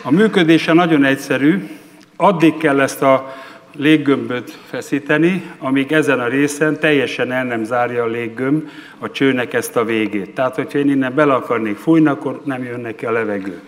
A működése nagyon egyszerű, addig kell ezt a léggömböt feszíteni, amíg ezen a részen teljesen el nem zárja a léggömb a csőnek ezt a végét. Tehát, hogyha én innen bele akarnék fújni, akkor nem jön neki a levegő.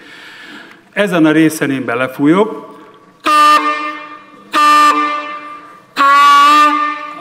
Ezen a részen én belefújok,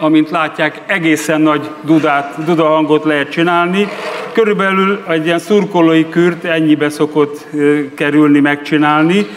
amint látják, egészen nagy dudát, dudahangot lehet csinálni. Körülbelül egy ilyen szurkolói kürt ennyibe szokott kerülni, megcsinálni,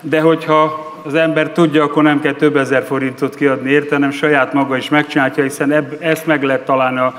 de hogyha az ember tudja, akkor nem kell több ezer forintot kiadni érte, hanem saját maga is megcsinálja, hiszen ebb, ezt meg lehet találni a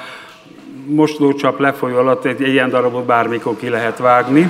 mosdócsap lefolyó alatt, egy ilyen darabot bármikor ki lehet vágni.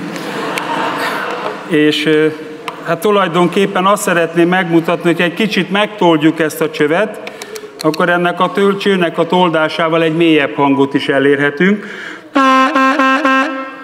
És hát tulajdonképpen azt szeretném megmutatni, hogy egy kicsit megtoldjuk ezt a csövet, akkor ennek a tölcsőnek a toldásával egy mélyebb hangot is elérhetünk.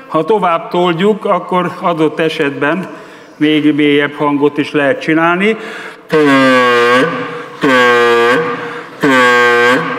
Ha tovább toldjuk, akkor adott esetben még mélyebb hangot is lehet csinálni.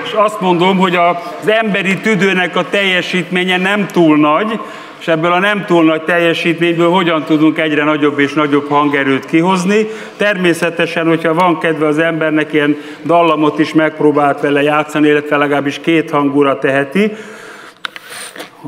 És azt mondom, hogy az emberi tüdőnek a teljesítménye nem túl nagy, és ebből a nem túl nagy teljesítményből hogyan tudunk egyre nagyobb és nagyobb hangerőt kihozni. Természetesen, hogyha van kedve az embernek, ilyen dallamot is megpróbált vele játszani, illetve legalábbis két hangúra teheti.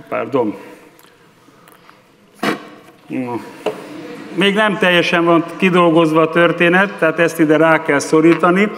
Pardon. Még nem teljesen van kidolgozva a történet, tehát ezt ide rá kell szorítani.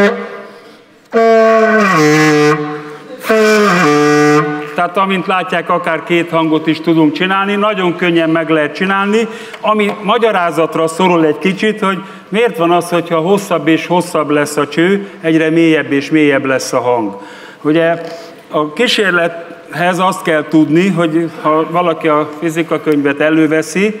Tehát amint látják, akár két hangot is tudunk csinálni, nagyon könnyen meg lehet csinálni, ami magyarázatra szorul egy kicsit, hogy miért van az, hogyha hosszabb és hosszabb lesz a cső, egyre mélyebb és mélyebb lesz a hang. Ugye a kísérlethez azt kell tudni, hogy ha valaki a fizikakönyvet előveszi,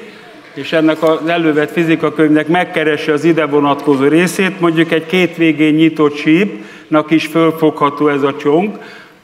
és ennek az elővett fizikakönyvnek megkeresi az ide vonatkozó részét, mondjuk egy két végén nyitott sípnak is fölfogható ez a csonk,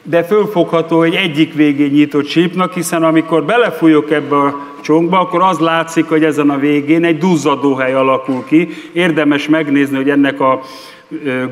de fölfogható egy egyik végén nyitott sípnak, hiszen amikor belefújok ebbe a csonkba, akkor az látszik, hogy ezen a végén egy duzzadóhely alakul ki. Érdemes megnézni, hogy ennek a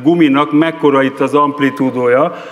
guminak mekkora itt az amplitúdója.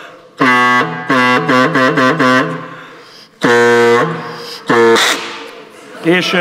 És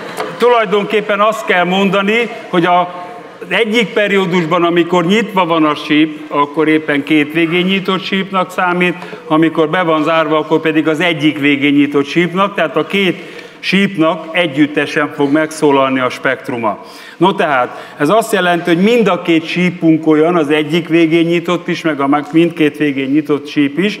tulajdonképpen azt kell mondani, hogy a egyik periódusban, amikor nyitva van a síp, akkor éppen két végén nyitott sípnak számít, amikor be van zárva, akkor pedig az egyik végén nyitott sípnak, tehát a két sípnak együttesen fog megszólalni a spektruma. No tehát, ez azt jelenti, hogy mind a két sípunk olyan, az egyik végén nyitott is, meg a mindkét végén nyitott síp is,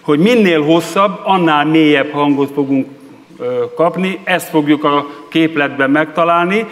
hogy minél hosszabb, annál mélyebb hangot fogunk kapni, ezt fogjuk a képletben megtalálni,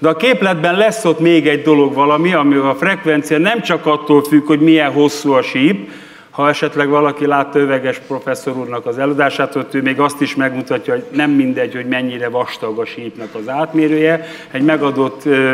de a képletben lesz ott még egy dolog valami, ami a frekvencia nem csak attól függ, hogy milyen hosszú a síp, ha esetleg valaki látta öveges professzor úrnak az előadását, ott ő még azt is megmutatja, hogy nem mindegy, hogy mennyire vastag a sípnak az átmérője. Egy megadott ö,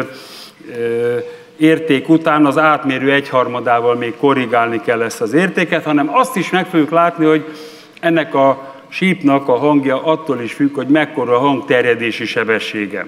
ö, érték után az átmérő egyharmadával még korrigálni kell ezt az értéket, hanem azt is meg fogjuk látni, hogy ennek a sípnak a hangja attól is függ, hogy mekkora a hangterjedési sebessége.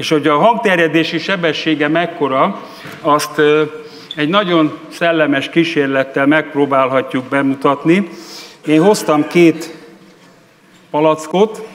És hogy a hangterjedési sebessége mekkora, azt egy nagyon szellemes kísérlettel megpróbálhatjuk bemutatni. Én hoztam két palackot,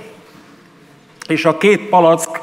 és a két palack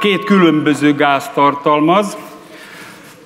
két különböző gáz tartalmaz.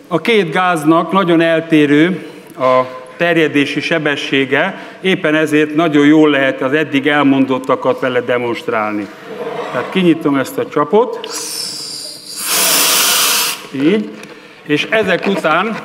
A két gáznak nagyon eltérő a terjedési sebessége, éppen ezért nagyon jól lehet az eddig elmondottakat vele demonstrálni. Tehát kinyitom ezt a csapot, így, és ezek után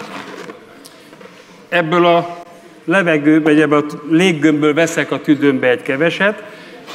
ebből a levegő, vagy ebből a léggömbből veszek a tüdőmbe egy keveset,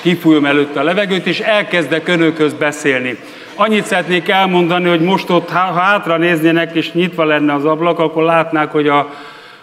kifújom előtte a levegőt, és elkezdek önökhöz beszélni. Annyit szeretnék elmondani, hogy most ott, ha hátra néznének, és nyitva lenne az ablak, akkor látnák, hogy a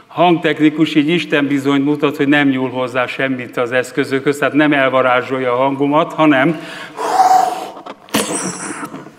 hangtechnikus így Isten bizony mutat, hogy nem nyúl hozzá semmit az eszközökhöz, tehát nem elvarázsolja a hangomat, hanem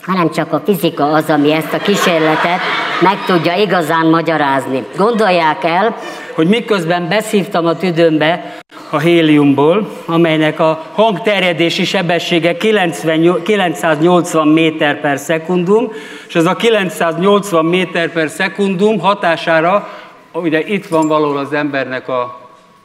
hanem csak a fizika az, ami ezt a kísérletet meg tudja igazán magyarázni. Gondolják el, hogy miközben beszívtam a tüdőmbe a héliumból, amelynek a hangterjedési sebessége 90, 980 méter per szekundum, és ez a 980 méter per szekundum hatására, ugye itt van valahol az embernek a,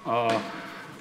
a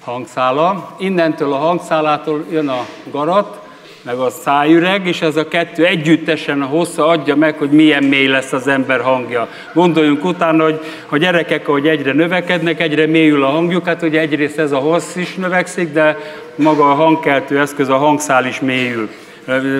hangszála, innentől a hangszálától jön a garat, meg a szájüreg, és ez a kettő együttesen a hossza adja meg, hogy milyen mély lesz az ember hangja. Gondoljunk utána, hogy a gyerekek, ahogy egyre növekednek, egyre mélyül a hangjuk, hát ugye egyrészt ez a hossz is növekszik, de maga a hangkeltő eszköz, a hangszál is mélyül,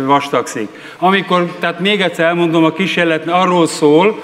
vastagszik. Amikor, tehát még egyszer elmondom, a kísérlet arról szól,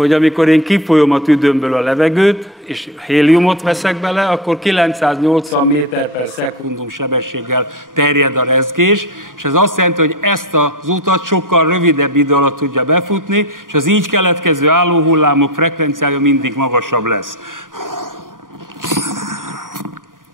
hogy amikor én kifolyom a tüdőmből a levegőt, és héliumot veszek bele, akkor 980 méter per szekundum sebességgel terjed a rezgés, és ez azt jelenti, hogy ezt az utat sokkal rövidebb idő alatt tudja befutni, és az így keletkező állóhullámok frekvenciája mindig magasabb lesz.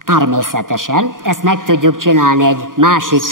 Természetesen. Ezt meg tudjuk csinálni egy másik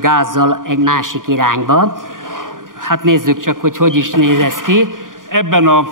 gázzal egy másik irányba. Hát nézzük csak, hogy hogy is néz ez ki ebben a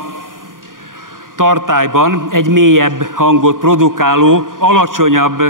tartályban egy mélyebb hangot produkáló, alacsonyabb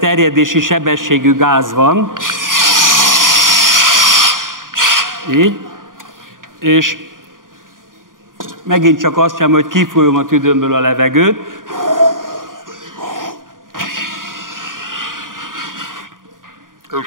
terjedési sebességű gáz van. Így. És megint csak azt sem, hogy kifolyom a tüdőmből a levegőt.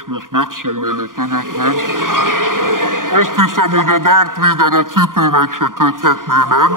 Most megszólalok önöknek. Azt hiszem, hogy a Darth Vader a cipőmet se köthetné meg.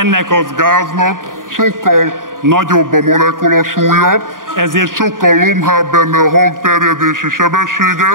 Ennek az gáznak sokkal nagyobb a molekula súlya, ezért sokkal lomhább benne a hangterjedési sebessége.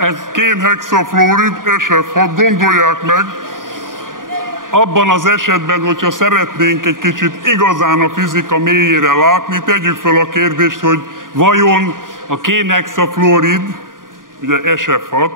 Ez kénhexafluorid, SF6, gondolják meg, abban az esetben, hogyha szeretnénk egy kicsit igazán a fizika mélyére látni, tegyük fel a kérdést, hogy vajon a kénhexafluorid, ugye SF6,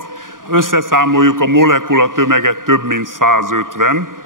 összeszámoljuk a molekula tömeget több mint 150,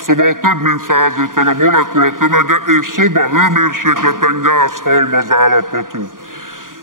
Szóval több mint 150 a molekula tömege, és szoba hőmérsékleten gáz halmaz állapotú.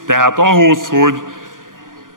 Tehát ahhoz, hogy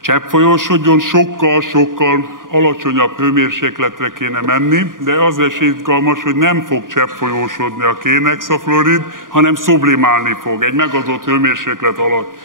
cseppfolyósodjon, sokkal-sokkal alacsonyabb hőmérsékletre kéne menni, de az is izgalmas, hogy nem fog cseppfolyósodni a kénexafluorid, hanem sublimálni fog egy megadott hőmérséklet alatt.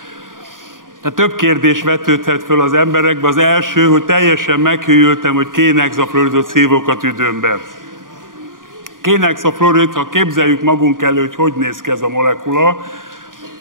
Tehát több kérdés vetődhet föl az emberekbe. Az első, hogy teljesen meghűltem, hogy kénexafluoridot szívok a tüdőmbe. Kénexafluorid, ha képzeljük magunk elő, hogy hogy néz ki ez a molekula,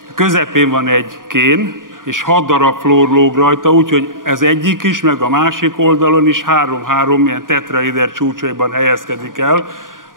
a közepén van egy kén, és hat darab flór lóg rajta, úgyhogy ez egyik is, meg a másik oldalon is három-három ilyen tetraider csúcsaiban helyezkedik el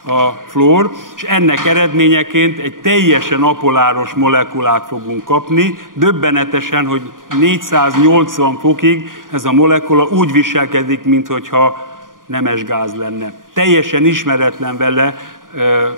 a flór, és ennek eredményeként egy teljesen apoláros molekulát fogunk kapni. Döbbenetesen, hogy 480 fokig ez a molekula úgy viselkedik, mintha nemes gáz lenne. Teljesen ismeretlen vele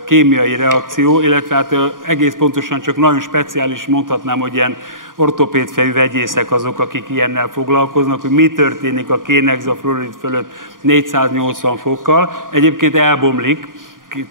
kémiai reakció, illetve hát egész pontosan csak nagyon speciális mondhatnám, hogy ilyen ortopédfejű vegyészek azok, akik ilyennel foglalkoznak, hogy mi történik a kénexafluorid fölött 480 fokkal. Egyébként elbomlik,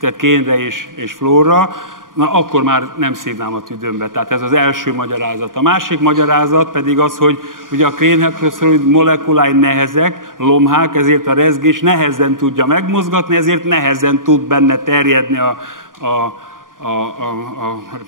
tehát kénre és, és flóra, na akkor már nem szívnám a tüdőmbe. Tehát ez az első magyarázat. A másik magyarázat pedig az, hogy ugye a kénhexafluorid molekulái nehezek, lomhák, ezért a rezgés nehezen tudja megmozgatni, ezért nehezen tud benne terjedni a, a, a, a, a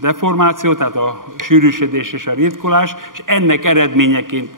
deformáció, tehát a sűrűsödés és a ritkulás, és ennek eredményeként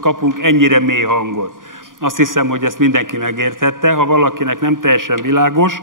kapunk ennyire mély hangot. Azt hiszem, hogy ezt mindenki megértette. Ha valakinek nem teljesen világos,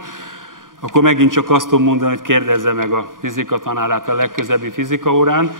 akkor megint csak azt tudom mondani, hogy kérdezze meg a fizika tanárát a legközebbi fizika órán.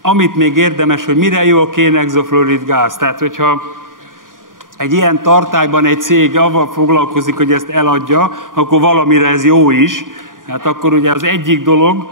Amit még érdemes, hogy mire jó a kénexofluorid gáz. Tehát, hogyha egy ilyen tartályban egy cég avval foglalkozik, hogy ezt eladja, akkor valamire ez jó is. Hát akkor ugye az egyik dolog,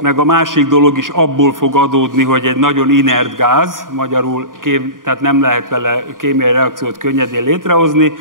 meg a másik dolog is abból fog adódni, hogy egy nagyon inert gáz, magyarul kém, tehát nem lehet vele kémiai reakciót könnyedén létrehozni.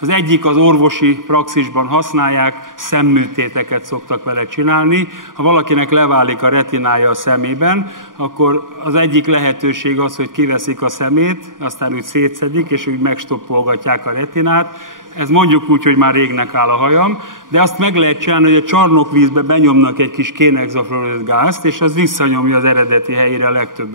Az egyik az orvosi praxisban használják, szemműtéteket szoktak vele csinálni. Ha valakinek leválik a retinája a szemében, akkor az egyik lehetőség az, hogy kiveszik a szemét, aztán úgy szétszedik, és úgy megstoppolgatják a retinát, ez mondjuk úgy, hogy már régnek áll a hajam, de azt meg lehet csinálni, hogy a csarnokvízbe benyomnak egy kis kénexafluorid gázt, és az visszanyomja az eredeti helyére a legtöbb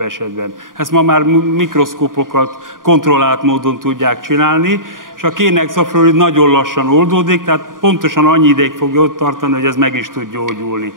esetben. Ezt ma már mikroszkópokat kontrollált módon tudják csinálni, és a kénexafluorid nagyon lassan oldódik, tehát pontosan annyi ideig fogja ott tartani, hogy ez meg is tud gyógyulni.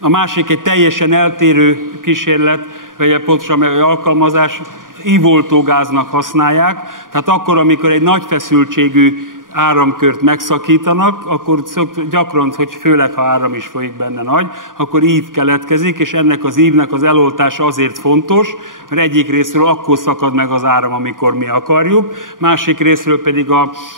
A másik egy teljesen eltérő kísérlet, vagy pontosan egy alkalmazás, ívóltógáznak használják, tehát akkor, amikor egy nagy feszültségű áramkört megszakítanak, akkor gyakran, hogy főleg ha áram is folyik benne nagy, akkor ív keletkezik, és ennek az ívnek az eloltása azért fontos, mert egyik részről akkor szakad meg az áram, amikor mi akarjuk, másik részről pedig, a,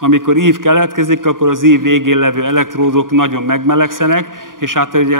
amikor ív keletkezik, akkor az ív végén levő elektródok nagyon megmelegszenek, és hát ugye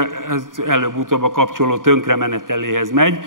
előbb-utóbb a kapcsoló tönkremeneteléhez megy.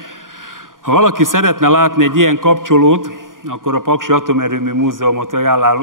Ha valaki szeretne látni egy ilyen kapcsolót, akkor a Paksi Atomerőmű Múzeumot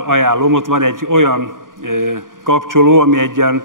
ajánlom. Ott van egy olyan kapcsoló, ami egy ilyen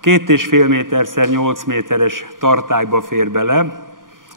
két és fél méterszer 8 méteres tartályba fér bele.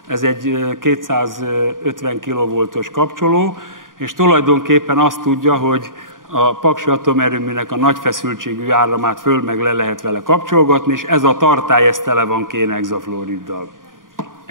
Ez egy 250 kilovoltos kapcsoló, és tulajdonképpen azt tudja, hogy a Paksi atomerőműnek a nagy feszültségű áramát föl meg le lehet vele kapcsolgatni, és ez a tartály ez tele van kénexafluoriddal.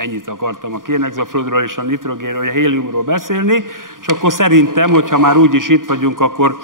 Ennyit akartam a kénexafluoridról és a nitrogénről, a héliumról beszélni, és akkor szerintem, hogyha már úgyis itt vagyunk, akkor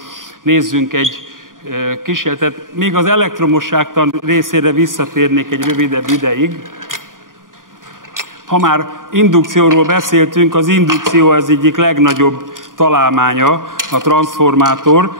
nézzünk egy kísérletet. Még az elektromosságtan részére visszatérnék egy rövidebb ideig. Ha már indukcióról beszéltünk, az indukció az egyik legnagyobb találmánya, a transformátor.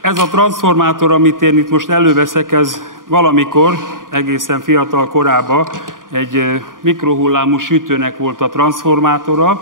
Ez a transformátor, amit én itt most előveszek, ez valamikor egészen fiatal korában egy mikrohullámú sütőnek volt a transformátora,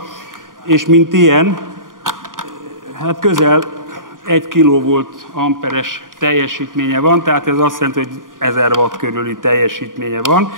és mint ilyen, hát közel egy kiló amperes teljesítménye van, tehát ez azt jelenti, hogy 1000 watt körüli teljesítménye van.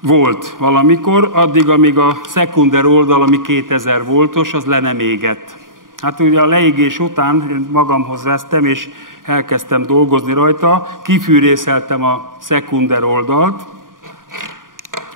Volt valamikor, addig, amíg a szekunder oldal, ami 2000 voltos, az le nem égett. Hát ugye a leégés után magamhoz vesztem, és elkezdtem dolgozni rajta, kifűrészeltem a szekunder oldalt,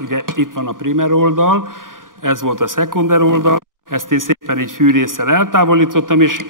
ugye itt van a primer oldal, ez volt a szekunder oldal, ezt én szépen így fűrészsel eltávolítottam, és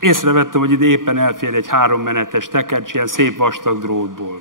észrevettem, hogy ide éppen elfér egy hárommenetes tekercs, ilyen szép vastag drótból.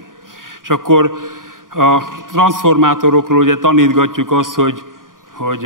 És akkor a transformátorokról ugye tanítgatjuk azt, hogy, hogy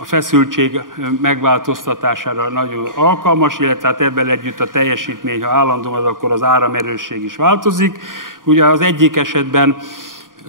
a feszültség megváltoztatására nagyon alkalmas, illetve hát ebben együtt a teljesítmény, ha állandó az, akkor az áramerősség is változik. Ugye az egyik esetben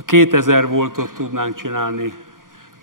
2000 voltot tudnánk csinálni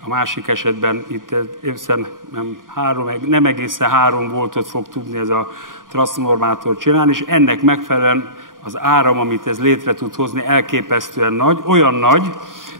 a másik esetben itt évszer nem, három, nem egészen három voltot fog tudni ez a transformátor csinálni, és ennek megfelelően az áram, amit ez létre tud hozni, elképesztően nagy, olyan nagy,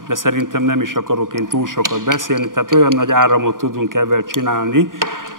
de szerintem nem is akarok én túl sokat beszélni, tehát olyan nagy áramot tudunk ebben csinálni,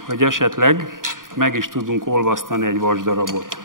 hogy esetleg meg is tudunk olvasztani egy vasdarabot.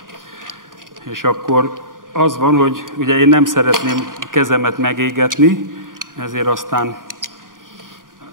És akkor az van, hogy ugye én nem szeretném a kezemet megégetni, ezért aztán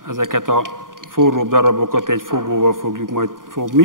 ezeket a forró darabokat egy fogóval fogjuk majd fogni.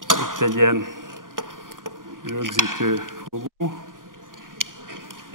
Itt egy ilyen rögzítő fogó.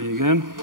Igen.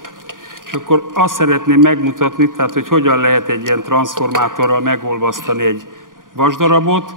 És akkor azt szeretném megmutatni, tehát hogy hogyan lehet egy ilyen transformátorral megolvasztani egy vasdarabot.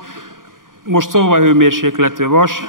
Most szóvahőmérsékletű vas,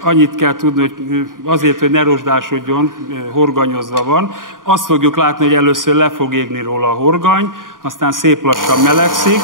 annyit kell tudni, hogy azért, hogy ne rozsdásodjon, horganyozva van. Azt fogjuk látni, hogy először le fog égni róla a horgany, aztán szép lassan melegszik,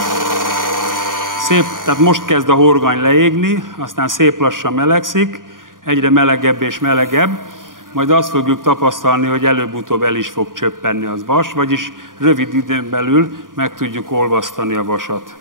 szép, tehát most kezd a horgany leégni, aztán szép lassan melegszik, egyre melegebb és melegebb, majd azt fogjuk tapasztalni, hogy előbb-utóbb el is fog csöppenni az vas, vagyis rövid időn belül meg tudjuk olvasztani a vasat.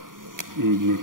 Így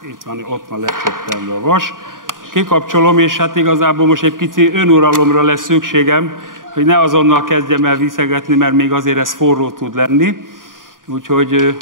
itt van, ott van lecsöppenve a vas. Kikapcsolom, és hát igazából most egy pici önuralomra lesz szükségem, hogy ne azonnal kezdjem el viszegetni, mert még azért ez forró tud lenni. Úgyhogy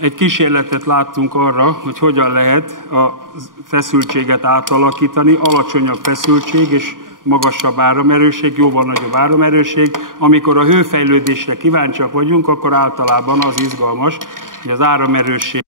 egy kísérletet láttunk arra, hogy hogyan lehet a feszültséget átalakítani, alacsonyabb feszültség és magasabb áramerőség, jóval nagyobb áramerőség. Amikor a hőfejlődésre kíváncsiak vagyunk, akkor általában az izgalmas, hogy az áramerősséggel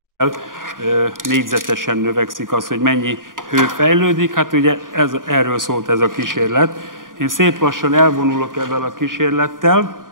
négyzetesen növekszik az, hogy mennyi hő fejlődik. Hát ugye ez, erről szólt ez a kísérlet. Én szép lassan elvonulok ebben a kísérlettel,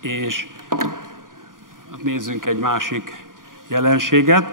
és nézzünk egy másik jelenséget.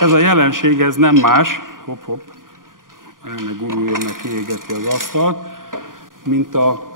Ez a jelenség, ez nem más, hopp, hopp, guruljon meg kiégeti az asztalt, mint a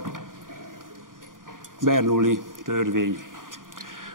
Bernoulli törvény.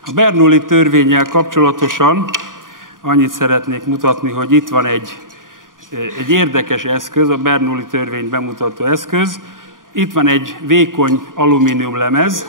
A Bernoulli törvényel kapcsolatosan annyit szeretnék mutatni, hogy itt van egy, egy érdekes eszköz, a Bernoulli törvény bemutató eszköz. Itt van egy vékony alumínium lemez,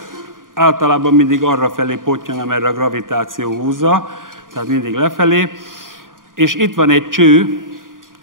általában mindig arra felé potyan, amerre a gravitáció húzza, tehát mindig lefelé. És itt van egy cső,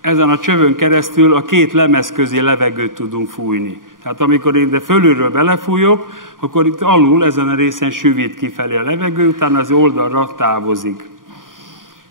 ezen a csövön keresztül a két lemez közé levegőt tudunk fújni. Tehát amikor én ide fölülről belefújok, akkor itt alul ezen a részen süvít kifelé a levegő, utána az oldalra távozik.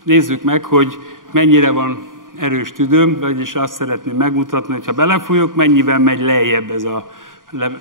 Nézzük meg, hogy mennyire van erős tüdőm, vagyis azt szeretném megmutatni, hogy ha belefújok, mennyivel megy lejjebb ez a,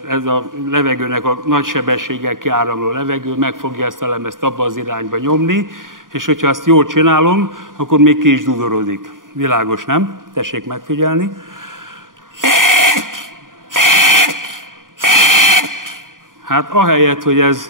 ez a levegőnek a nagy sebességgel kiáramló levegő, meg fogja ezt a lemezt abba az irányba nyomni, és hogyha azt jól csinálom, akkor még ki is dudorodik. Világos, nem? Tessék megfigyelni. Hát ahelyett, hogy ez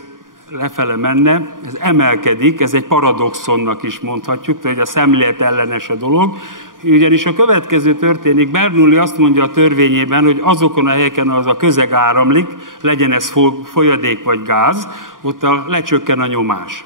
lefele menne, ez emelkedik, ez egy paradoxonnak is mondhatjuk, tehát a szemlélet ellenes a dolog, ugyanis a következő történik, Bernoulli azt mondja a törvényében, hogy azokon a helyeken, az a közeg áramlik, legyen ez folyadék vagy gáz, ott a, lecsökken a nyomás.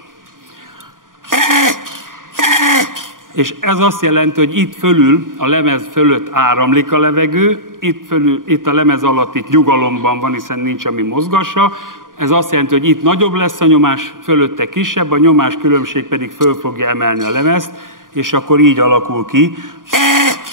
És ez azt jelenti, hogy itt fölül, a lemez fölött áramlik a levegő, itt, fölül, itt a lemez alatt itt nyugalomban van, hiszen nincs, ami mozgassa. Ez azt jelenti, hogy itt nagyobb lesz a nyomás, fölötte kisebb, a nyomás különbség pedig föl fogja emelni a lemezt, és akkor így alakul ki,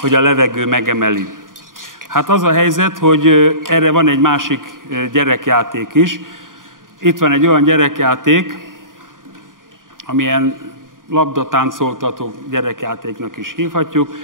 hogy a levegő megemeli. Hát az a helyzet, hogy erre van egy másik gyerekjáték is. Itt van egy olyan gyerekjáték, amilyen labdatáncoltató gyerekjátéknak is hívhatjuk.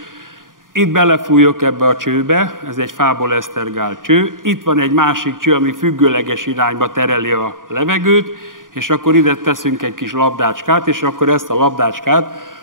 Itt belefújok ebbe a csőbe, ez egy fából esztergált cső. Itt van egy másik cső, ami függőleges irányba tereli a levegőt, és akkor ide teszünk egy kis labdácskát, és akkor ezt a labdácskát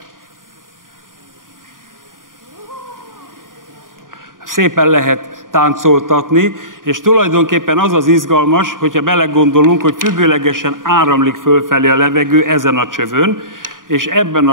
szépen lehet táncoltatni, és tulajdonképpen az az izgalmas, hogyha belegondolunk, hogy függőlegesen áramlik fölfelé a levegő ezen a csövön, és ebben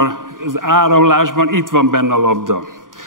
az áramlásban itt van benne a labda.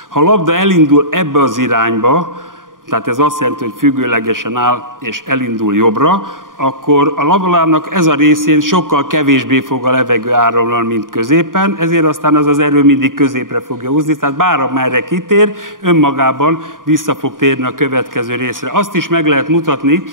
Ha a labda elindul ebbe az irányba, tehát ez azt jelenti, hogy függőlegesen áll és elindul jobbra, akkor a labdának ez a részén sokkal kevésbé fog a levegő áramlani, mint középen, ezért aztán az az erő mindig középre fogja húzni, tehát bár merre kitér, önmagában vissza fog térni a következő részre. Azt is meg lehet mutatni,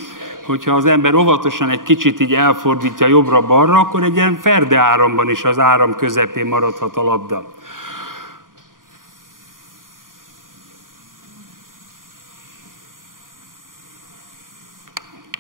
hogyha az ember óvatosan egy kicsit így elfordítja jobbra-balra, akkor egy ilyen ferde áramban is az áram közepén maradhat a labda.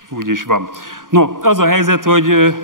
Úgy is van. No, az a helyzet, hogy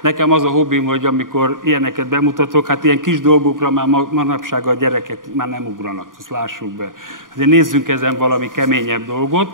nekem az a hobbim, hogy amikor ilyeneket bemutatok, hát ilyen kis dolgokra már manapság a gyerekek már nem ugranak, ezt lássuk be. Azért nézzünk ezen valami keményebb dolgot.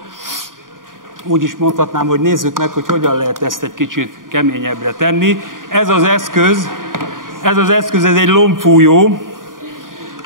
Úgy is mondhatnám, hogy nézzük meg, hogy hogyan lehet ezt egy kicsit keményebbre tenni. Ez az eszköz, ez az eszköz, ez egy lombfújó,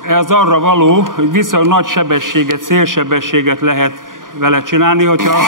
ez arra való, hogy viszonylag nagy sebességet, szélsebességet lehet vele csinálni, hogyha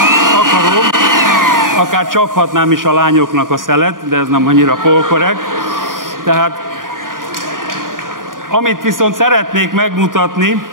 akarom, akár csaphatnám is a lányoknak a szelet, de ez nem annyira polkorek. Tehát amit viszont szeretnék megmutatni,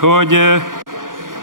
hogy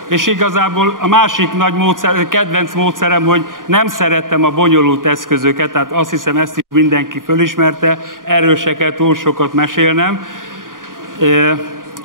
és igazából a másik nagy módszer, kedvenc módszerem, hogy nem szerettem a bonyolult eszközöket, tehát azt hiszem ezt is mindenki fölismerte, erről se kell túl sokat mesélnem.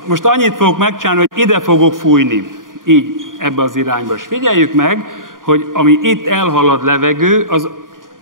Most annyit fogok megcsinálni, hogy ide fogok fújni, így ebbe az irányba. És figyeljük meg, hogy ami itt elhalad levegő, az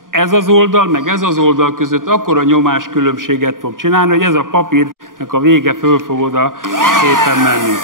ez az oldal, meg ez az oldal között akkor a nyomás különbséget fog csinálni, hogy ez a papírnak a vége föl fog oda szépen menni.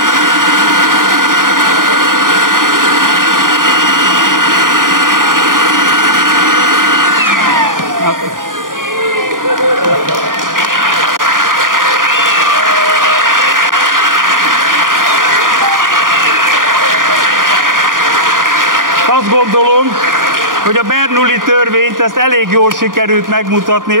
Ezt elég jól sikerült megmutatni.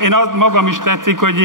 Én az, magam is tetszik, hogy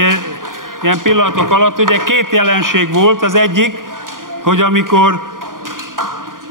ilyen pillanatok alatt, ugye két jelenség volt. Az egyik, hogy amikor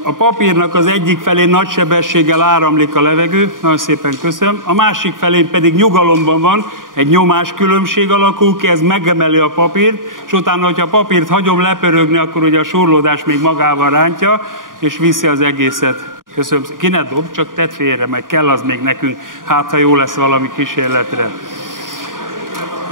a papírnak az egyik felén nagy sebességgel áramlik a levegő, nagyon szépen köszönöm, a másik felén pedig nyugalomban van, egy nyomás különbség alakul ki, ez megemeli a papírt, és utána, hogyha a papírt hagyom lepörögni, akkor ugye a surlódás még magával rántja, és viszi az egészet Köszönöm. Ki ne dob, csak tedd félre, meg kell az még nekünk, hát ha jó lesz valami kísérletre.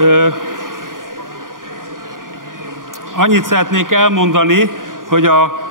Ö, annyit szeretnék elmondani, hogy a,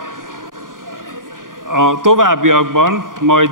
a továbbiakban majd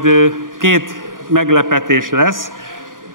két meglepetés lesz,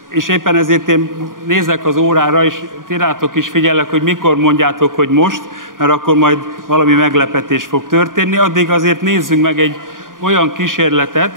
és éppen ezért én nézek az órára, és tirátok is figyelek, hogy mikor mondjátok, hogy most, mert akkor majd valami meglepetés fog történni. Addig azért nézzünk meg egy olyan kísérletet,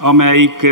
amelyik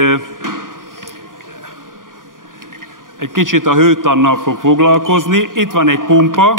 egy kicsit a hőtannal fog foglalkozni. Itt van egy pumpa,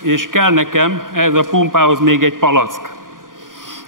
és kell nekem ehhez a pumpához még egy palack.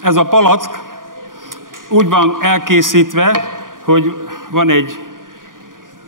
Ez a palack úgy van elkészítve, hogy van egy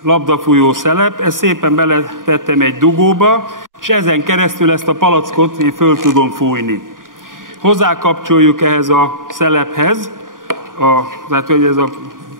labdafújó szelep, ezt szépen beletettem egy dugóba, és ezen keresztül ezt a palackot én föl tudom fújni hozzákapcsoljuk ehhez a szelephez, a, tehát hogy ez a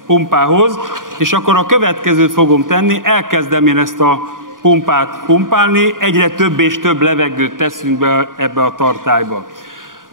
pumpához, és akkor a következőt fogom tenni, elkezdem én ezt a pumpát pumpálni, egyre több és több levegőt teszünk be ebbe a tartályba.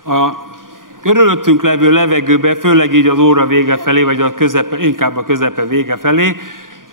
A körülöttünk levő levegőbe, főleg így az óra vége felé, vagy a közepe, inkább a közepe vége felé,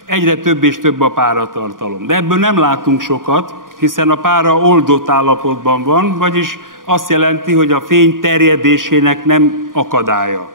egyre több és több a páratartalom. De ebből nem látunk sokat, hiszen a pára oldott állapotban van, vagyis azt jelenti, hogy a fény terjedésének nem akadálya.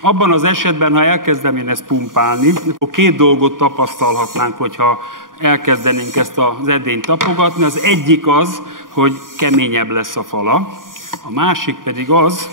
Abban az esetben, ha elkezdem én ezt pumpálni, akkor két dolgot tapasztalhatnánk, hogyha elkezdenénk ezt az edényt tapogatni. Az egyik az, hogy keményebb lesz a fala, a másik pedig az,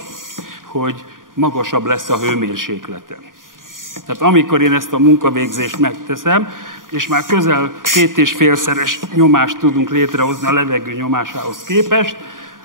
hogy magasabb lesz a hőmérséklete. Tehát amikor én ezt a munkavégzést megteszem, és már közel két és félszeres nyomást tudunk létrehozni a levegő nyomásához képest,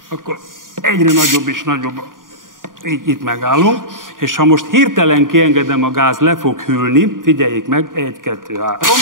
akkor egyre nagyobb és nagyobb így itt megállunk, és ha most hirtelen kiengedem a gáz, le fog hűlni, figyeljék meg, egy, kettő, három,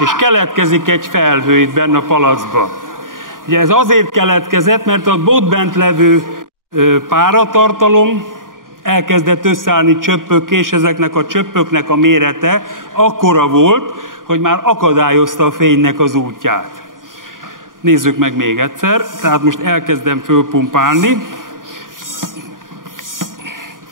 és keletkezik egy felhő itt benne a palacba. Ugye ez azért keletkezett, mert a bent levő páratartalom elkezdett összeállni csöppök, és ezeknek a csöppöknek a mérete akkora volt, hogy már akadályozta a fénynek az útját. Nézzük meg még egyszer. Tehát most elkezdem fölpumpálni.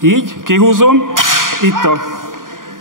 Így, kihúzom, itt a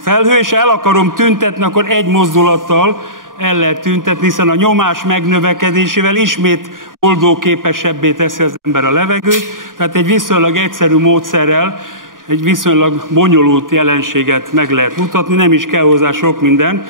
felhő, és el akarom tüntetni, akkor egy mozdulattal el lehet tüntetni, hiszen a nyomás megnövekedésével ismét oldóképesebbé teszi az ember a levegőt, tehát egy viszonylag egyszerű módszerrel egy viszonylag bonyolult jelenséget meg lehet mutatni, nem is kell hozzá sok minden.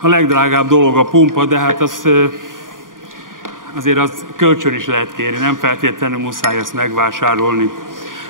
A legdrágább dolog a pumpa, de hát az, azért az kölcsön is lehet kérni, nem feltétlenül muszáj ezt megvásárolni.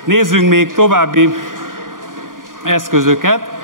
Nézzünk még további eszközöket.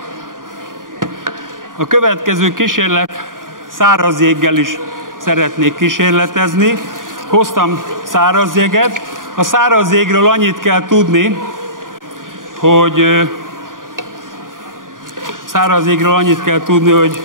A következő kísérlet száraz jéggel is szeretnék kísérletezni. Hoztam száraz jéget. A száraz jégről annyit kell tudni, hogy száraz égről annyit kell tudni, hogy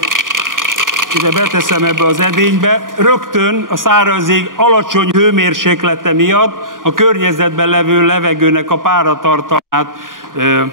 ide beteszem ebbe az edénybe, rögtön a száraz ég alacsony hőmérséklete miatt a környezetben levő levegőnek a páratartalmát ö,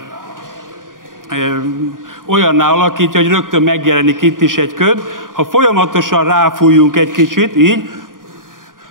ö, olyanná alakítja, hogy rögtön megjelenik itt is egy köd. Ha folyamatosan ráfújunk egy kicsit, így,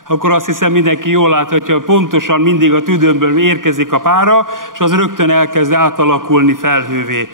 akkor azt hiszem mindenki jól láthatja, pontosan mindig a tüdőmből érkezik a pára, és az rögtön elkezd átalakulni felhővé.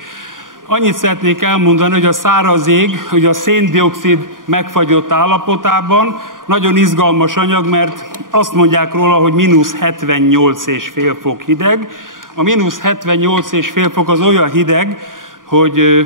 Annyit szeretnék elmondani, hogy a száraz ég, hogy a széndiokszid megfagyott állapotában nagyon izgalmas anyag, mert azt mondják róla, hogy mínusz 78 és fél fok hideg. A mínusz 78 és fél fok az olyan hideg, hogy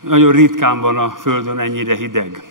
nagyon ritkán van a Földön ennyire hideg.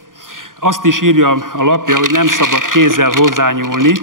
Azt is írja a lapja, hogy nem szabad kézzel hozzányúlni,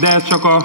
de ez csak a,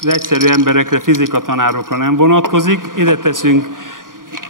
az egyszerű emberekre, fizika tanárokra nem vonatkozik. Ide teszünk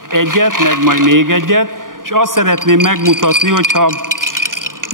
egyet, meg majd még egyet, és azt szeretném megmutatni, hogyha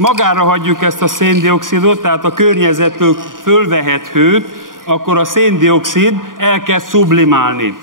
magára hagyjuk ezt a széndiokszidot, tehát a környezettől fölvehet hőt, akkor a széndiokszid elkezd sublimálni.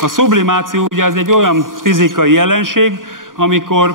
A sublimáció ugye ez egy olyan fizikai jelenség, amikor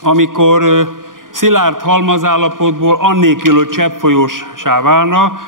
amikor szilárd halmazállapotból annélkül, hogy cseppfolyósá válna,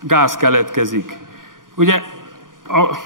gáz keletkezik. Ugye a,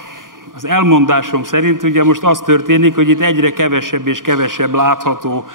az elmondásom szerint ugye most az történik, hogy itt egyre kevesebb és kevesebb látható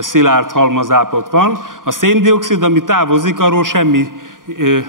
szilárd halmazállapot van. A széndiokszid, ami távozik, arról semmi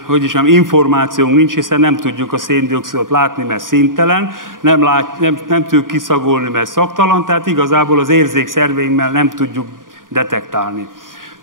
hogy is mondjam, információnk nincs, hiszen nem tudjuk a széndiokszidot látni, mert szintelen, nem, lát, nem, nem tudjuk kiszagolni, mert szaktalan, tehát igazából az érzékszerveimmel nem tudjuk detektálni.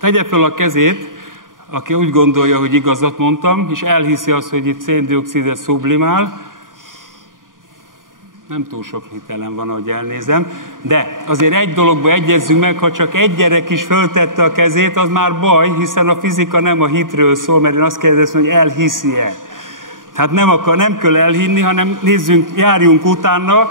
Tegye fel a kezét, aki úgy gondolja, hogy igazat mondtam, és elhiszi azt, hogy itt széndiokszidet sublimál, nem túl sok hitelen van, ahogy elnézem, de azért egy dologba egyezzünk meg, ha csak egy gyerek is föltette a kezét, az már baj, hiszen a fizika nem a hitről szól, mert én azt kérdezem, hogy elhiszi-e. Tehát nem, akar, nem kell elhinni, hanem nézzünk, járjunk utána,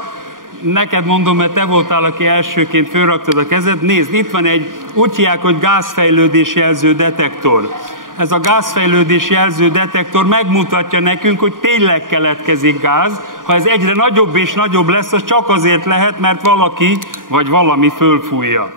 neked mondom, mert te voltál, aki elsőként fölraktad a kezed, nézd, itt van egy, úgy hívják, hogy gázfejlődés jelző detektor ez a gázfejlődés jelző detektor megmutatja nekünk, hogy tényleg keletkezik gáz. Ha ez egyre nagyobb és nagyobb lesz, az csak azért lehet, mert valaki vagy valami fölfújja.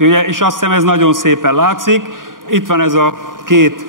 Ugye, és azt hiszem ez nagyon szépen látszik. Itt van ez a két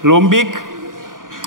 lombik,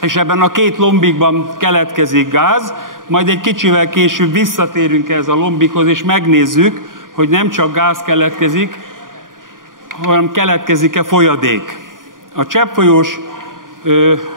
és ebben a két lombikban keletkezik gáz, majd egy kicsivel később visszatérünk ez a lombikhoz, és megnézzük, hogy nem csak gáz keletkezik, hanem keletkezik-e folyadék. A cseppfolyós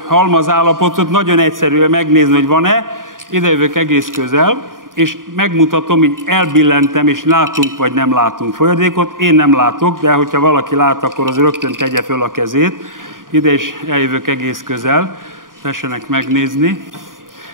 halmaz állapotot nagyon egyszerűen megnézni, hogy van-e. Ide jövök egész közel. és megmutatom, hogy elbillentem, és látunk vagy nem látunk folyadékot. Én nem látok, de hogyha valaki lát, akkor az rögtön tegye föl a kezét. Ide is eljövök egész közel. Tessenek megnézni.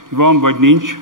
Van vagy nincs?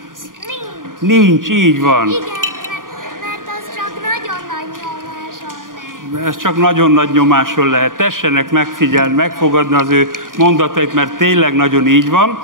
Nincs, így van. Igen, Ez csak nagyon nagy nyomáson lehet. Tessenek megfigyelni, megfogadni az ő mondatait, mert tényleg nagyon így van.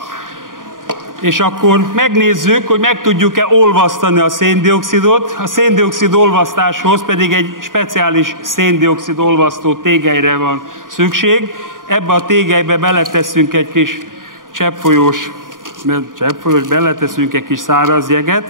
És akkor megnézzük, hogy meg tudjuk-e olvasztani a széndiokszidot. A széndiokszid olvasztáshoz pedig egy speciális széndiokszid olvasztó tégelyre van szükség. Ebbe a tégelybe beleteszünk egy kis cseppfolyós, cseppfolyós beleteszünk egy kis száraz jeget.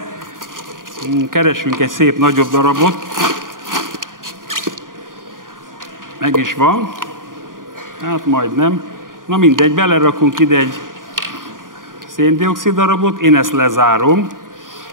Hmm, Keresünk egy szép nagyobb darabot. Meg is van. Hát majdnem. Na mindegy, belerakunk ide egy széndiokszid darabot, én ezt lezárom,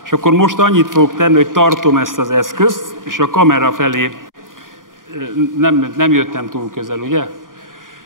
és akkor most annyit fogok tenni, hogy tartom ezt az eszközt, és a kamera felé nem, nem jöttem túl közel, ugye?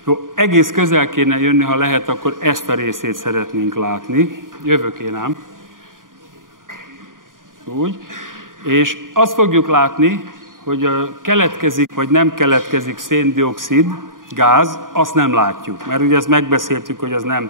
Jó, egész közel kéne jönni, ha lehet, akkor ezt a részét szeretnénk látni. Jövök én ám. Úgy. És azt fogjuk látni, hogy keletkezik vagy nem keletkezik széndiokszid, gáz, azt nem látjuk. Mert ugye ezt megbeszéltük, hogy az nem.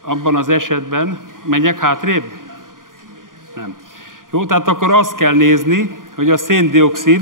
Abban az esetben megyek hátrébb? Nem. Jó, tehát akkor azt kell nézni, hogy a széndiokszid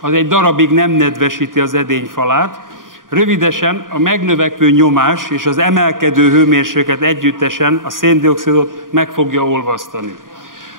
az egy darabig nem nedvesíti az edényfalát. Rövidesen a megnövekvő nyomás és az emelkedő hőmérséklet együttesen a széndiokszidot meg fogja olvasztani.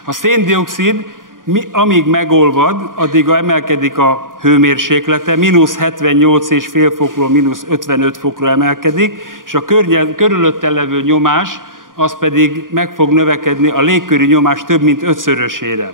A széndiokszid, mi, amíg megolvad, addig emelkedik a hőmérséklete, mínusz 78,5 fokról mínusz 55 fokra emelkedik, és a környe, körülötte levő nyomás az pedig meg fog növekedni a légköri nyomás több mint ötszörösére.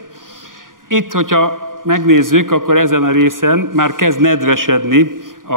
Itt, hogyha megnézzük, akkor ezen a részen már kezd nedvesedni a,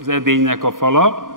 az edénynek a fala,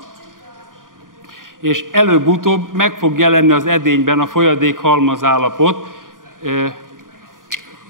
és előbb-utóbb meg fog jelenni az edényben a folyadék halmazállapot.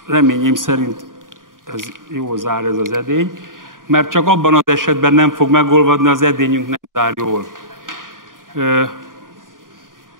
Reményém szerint ez jó zár ez az edény, mert csak abban az esetben nem fog megolvadni, az edényünk nem zár jól.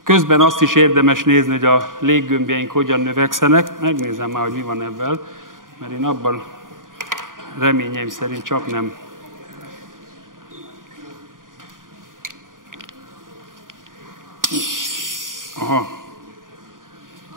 Közben azt is érdemes nézni, hogy a léggömbjeink hogyan növekszenek. Megnézem már, hogy mi van ebben, mert én abban reményeim szerint csak nem Aha,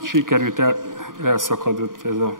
sikerült, el, elszakadott ez a...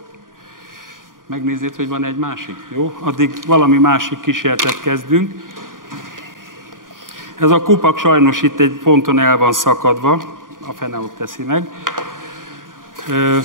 Megnézzét, hogy van egy másik, jó? Addig valami másik kísérletet kezdünk. Ez a kupak sajnos itt egy ponton el van szakadva, a fene ott teszi meg. Ö,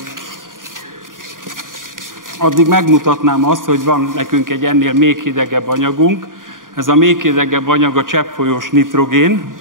addig megmutatnám azt, hogy van nekünk egy ennél még hidegebb anyagunk. Ez a még hidegebb anyag a cseppfolyós nitrogén,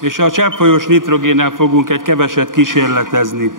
és a cseppfolyós nitrogénnel fogunk egy keveset kísérletezni.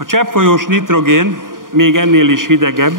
A cseppfolyós nitrogén még ennél is hidegebb,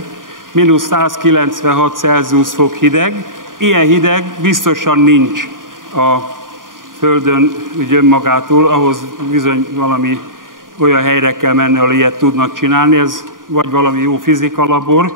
mínusz 196 Celsius fok hideg. Ilyen hideg biztosan nincs a Földön úgy önmagától, ahhoz bizony valami olyan helyre kell menni, ahol ilyet tudnak csinálni. Ez vagy valami jó fizikalabor,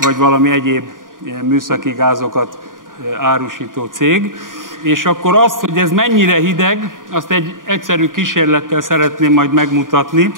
vagy valami egyéb műszaki gázokat árusító cég. És akkor azt, hogy ez mennyire hideg, azt egy egyszerű kísérlettel szeretném majd megmutatni.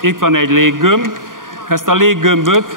Itt van egy léggömb. Ezt a léggömböt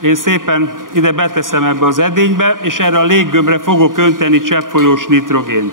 én szépen ide beteszem ebbe az edénybe, és erre a léggömbre fogok önteni cseppfolyós nitrogént.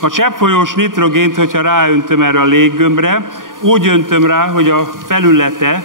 A cseppfolyós nitrogént, hogyha ráöntöm erre a léggömbre, úgy öntöm rá, hogy a felülete,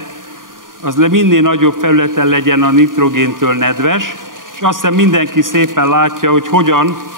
az le minél nagyobb felületen legyen a nitrogéntől nedves, azt hiszem mindenki szépen látja, hogy hogyan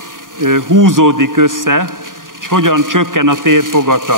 húzódik össze, és hogyan csökken a térfogata.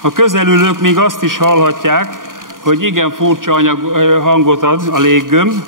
A közelülők még azt is hallhatják, hogy igen furcsa anyag, hangot ad a léggömb,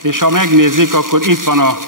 és ha megnézik, akkor itt van a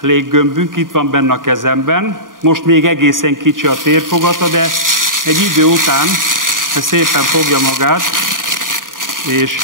léggömbünk, itt van benne a kezemben. Most még egészen kicsi a térfogata, de egy idő után ez szépen fogja magát, és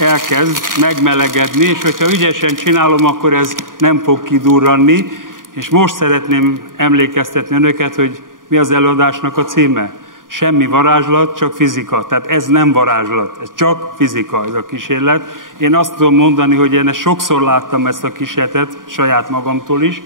elkezd megmelegedni, és hogyha ügyesen csinálom, akkor ez nem fog kidurranni, és most szeretném emlékeztetni önöket, hogy mi az előadásnak a címe. Semmi varázslat, csak fizika. Tehát ez nem varázslat, ez csak fizika, ez a kísérlet. Én azt tudom mondani, hogy én ezt sokszor láttam ezt a kísérletet, saját magamtól is,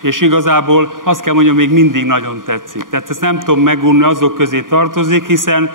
és igazából azt kell mondjam, még mindig nagyon tetszik. Tehát ezt nem tudom megunni, azok közé tartozik, hiszen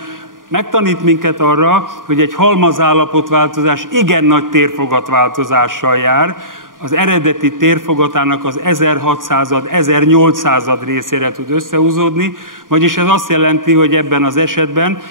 megtanít minket arra, hogy egy halmazállapotváltozás igen nagy térfogatváltozással jár, az eredeti térfogatának az 1600 1800 részére tud összehúzódni, vagyis ez azt jelenti, hogy ebben az esetben,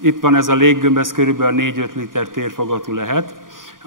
itt van ez a léggömb, ez körülbelül 4-5 liter térfogatú lehet,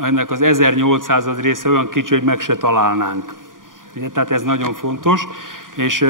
ennek az 1800 része olyan kicsi, hogy meg se találnánk. Ugye, tehát ez nagyon fontos, és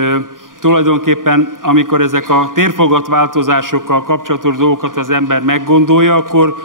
tulajdonképpen amikor ezek a térfogatváltozásokkal kapcsolatos dolgokat az ember meggondolja, akkor,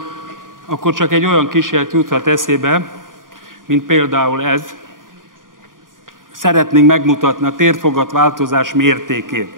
akkor csak egy olyan kísérlet juthat eszébe, mint például ez. Szeretnénk megmutatni a térfogat változás mértékét.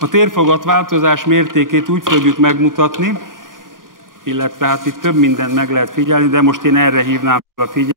A térfogat változás mértékét úgy fogjuk megmutatni, illetve hát itt több mindent meg lehet figyelni, de most én erre hívnám a figyelmet.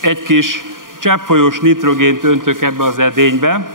Egy kis cseppfolyós nitrogént öntök ebbe az edénybe,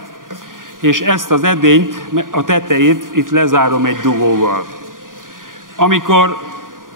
és ezt az edényt, a tetejét itt lezárom egy dugóval. Amikor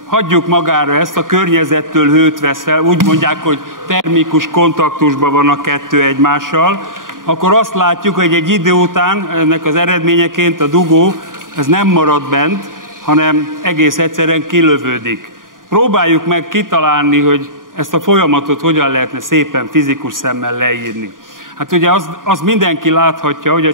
hagyjuk magára ezt, a környezettől hőt vesz el, úgy mondják, hogy termikus kontaktusban van a kettő egymással, akkor azt látjuk, hogy egy idő után ennek az eredményeként a dugó ez nem marad bent, hanem egész egyszerűen kilövődik. Próbáljuk meg kitalálni, hogy ezt a folyamatot hogyan lehetne szépen fizikus szemmel leírni. Hát ugye az, az mindenki láthatja, hogy a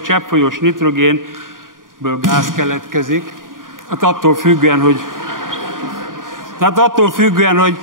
cseppfolyós nitrogénből gáz keletkezik, hát attól függően, hogy tehát attól függően, hogy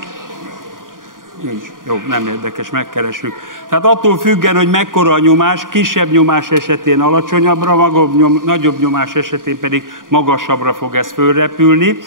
Nincs. Jó, nem érdekes, megkeresünk. Tehát attól függően, hogy mekkora a nyomás, kisebb nyomás esetén alacsonyabbra, magabb nyom, nagyobb nyomás esetén pedig magasabbra fog ez fölrepülni.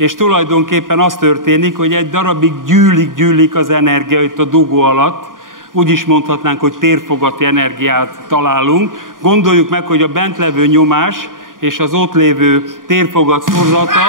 És tulajdonképpen az történik, hogy egy darabig gyűlik, gyűlik az energia itt a dugó alatt, úgy is mondhatnánk, hogy térfogati energiát találunk. Gondoljuk meg, hogy a bent levő nyomás és az ott lévő térfogat szorzata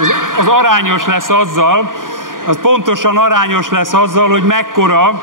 az, az arányos lesz azzal, az pontosan arányos lesz azzal, hogy mekkora,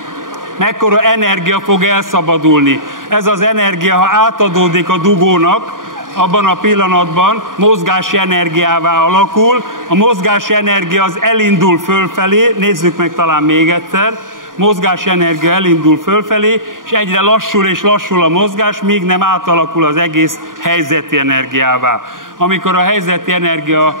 mekkora energia fog elszabadulni. Ez az energia, ha átadódik a dugónak, abban a pillanatban mozgási energiává alakul. A mozgási energia az elindul fölfelé, nézzük meg talán még egyszer, mozgási energia elindul fölfelé, és egyre lassul és lassul a mozgás, míg nem átalakul az egész helyzeti energiává. Amikor a helyzeti energia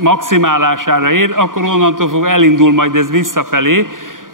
maximálására ér, akkor onnantól fog elindul majd ez visszafelé,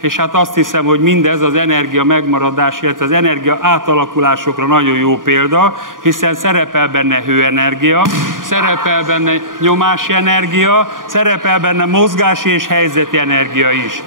és hát azt hiszem, hogy mindez az energia megmaradás, illetve az energia átalakulásokra nagyon jó példa, hiszen szerepel benne hőenergia, szerepel benne nyomási energia, szerepel benne mozgási és helyzeti energia is.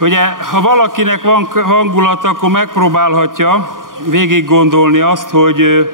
Ugye, ha valakinek van hangulata, akkor megpróbálhatja végig gondolni azt, hogy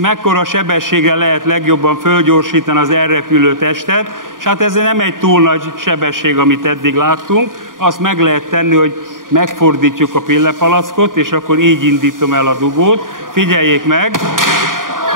mekkora sebességgel lehet legjobban fölgyorsítani az elrepülő testet, és hát ez nem egy túl nagy sebesség, amit eddig láttunk, azt meg lehet tenni, hogy megfordítjuk a pillepalackot, és akkor így indítom el a dugót. Figyeljék meg,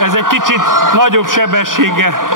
ez egy kicsit nagyobb sebességgel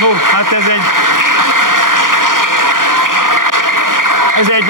No, hát ez egy ez egy,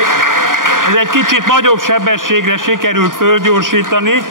ez egy kicsit nagyobb sebességre sikerült fölgyorsítani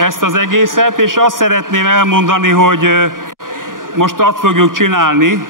ezt az egészet, és azt szeretném elmondani, hogy most azt fogjuk csinálni,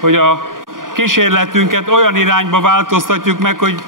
hogy a kísérletünket olyan irányba változtatjuk meg, hogy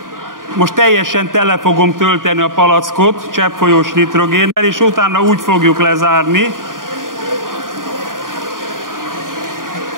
most teljesen tele fogom tölteni a palackot cseppfolyós nitrogénnel, és utána úgy fogjuk lezárni.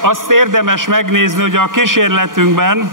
Azt érdemes megnézni, hogy a kísérletünkben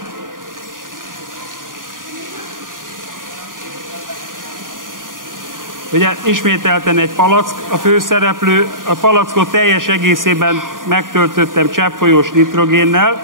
Ugye ismételten egy palack, a főszereplő, a palackot teljes egészében megtöltöttem cseppfolyós nitrogénnel.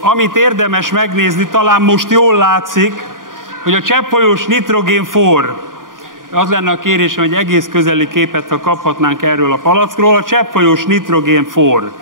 Amit érdemes megnézni, talán most jól látszik, hogy a cseppfolyós nitrogén for. Az lenne a kérésem, hogy egész közeli képet, ha kaphatnánk erről a palackról, a cseppfolyós nitrogén for.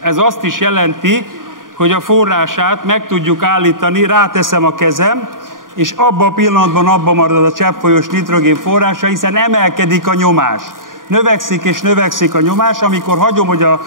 Ez azt is jelenti, hogy a forrását meg tudjuk állítani, ráteszem a kezem, és abban a pillanatban abban marad a cseppfolyós nitrogén forrása, hiszen emelkedik a nyomás. Növekszik és növekszik a nyomás, amikor hagyom, hogy a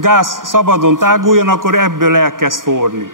gáz szabadon táguljon, akkor ebből elkezd forni.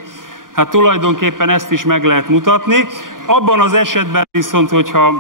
Hát tulajdonképpen ezt is meg lehet mutatni. Abban az esetben viszont, hogyha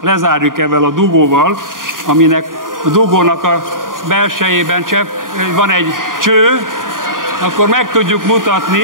lezárjuk ezzel a dugóval, aminek a dugónak a belsejében csepp, van egy cső, akkor meg tudjuk mutatni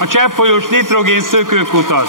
a cseppfolyós nitrogén szökőkutat.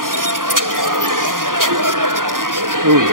Úgy.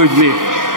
Úgy mi.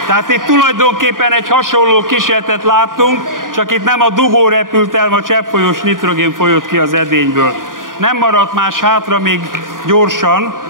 Tehát itt tulajdonképpen egy hasonló kísérletet láttunk, csak itt nem a dugó repült el, a cseppfolyós nitrogén folyott ki az edényből. Nem maradt más hátra, még gyorsan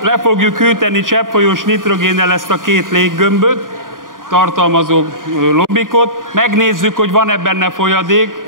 le fogjuk hűteni cseppfolyós nitrogénnel ezt a két léggömböt, tartalmazó lobbikot, megnézzük, hogy van-e benne folyadék,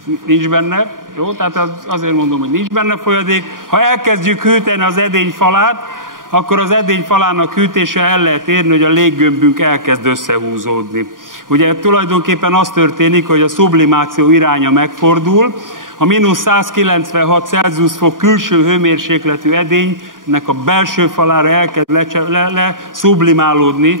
nincs benne, jó, tehát azért mondom, hogy nincs benne folyadék. Ha elkezdjük hűteni az edény falát, akkor az edény falának hűtése el lehet érni, hogy a léggömbünk elkezd összehúzódni. Ugye tulajdonképpen az történik, hogy a sublimáció iránya megfordul, a mínusz 196 Celsius fok külső hőmérsékletű edénynek a belső falára elkezd le, sublimálódni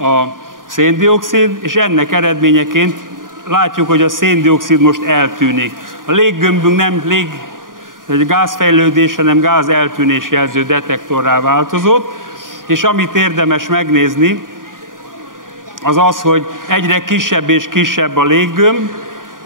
a széndiokszid, és ennek eredményeként látjuk, hogy a széndiokszid most eltűnik. A léggömbünk nem lég, egy gázfejlődés, hanem gáz eltűnés jelző detektorrá változott, és amit érdemes megnézni, az az, hogy egyre kisebb és kisebb a léggömb,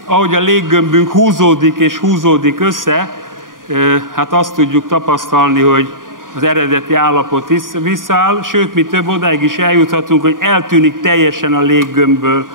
ahogy a léggömbünk húzódik és húzódik össze, hát azt tudjuk tapasztalni, hogy az eredeti állapot visszaáll, sőt, mi több odáig is eljuthatunk, hogy eltűnik teljesen a léggömbből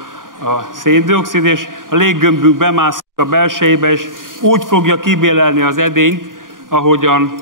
a széndiokszid, és a léggömbünk bemászik a belsejébe, és úgy fogja kibélelni az edényt, ahogyan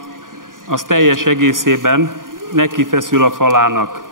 az teljes egészében neki feszül a falának.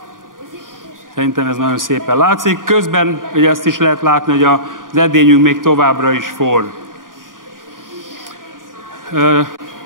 Szerintem ez nagyon szépen látszik. Közben ugye ezt is lehet látni, hogy az edényünk még továbbra is forr.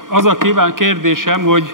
Az a kíván kérdésem, hogy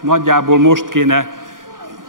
nagyjából most kéne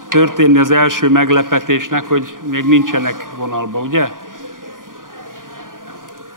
történni az első meglepetésnek, hogy még nincsenek vonalba, ugye?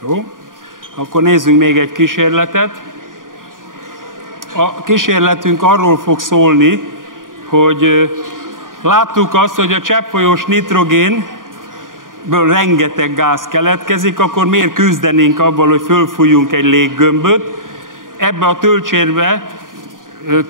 Jó. Akkor nézzünk még egy kísérletet. A kísérletünk arról fog szólni, hogy láttuk azt, hogy a cseppfolyós nitrogénből rengeteg gáz keletkezik, akkor miért küzdenénk abban, hogy fölfújjunk egy léggömböt? Ebbe a töltsérbe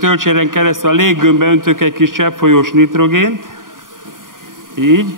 töltséren keresztül a léggömbbe öntök egy kis cseppfolyós nitrogént, így,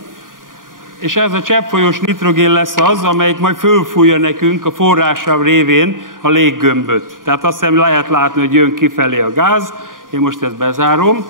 és ez a cseppfolyós nitrogén lesz az, amelyik majd fölfújja nekünk a forrása révén a léggömböt. Tehát azt hiszem lehet látni, hogy jön kifelé a gáz, én most ezt bezárom,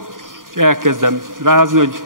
elkezdem rázni, hogy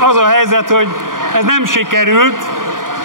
az a helyzet, hogy ez nem sikerült,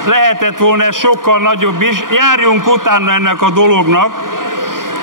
lehetett volna ez sokkal nagyobb is. Járjunk utána ennek a dolognak,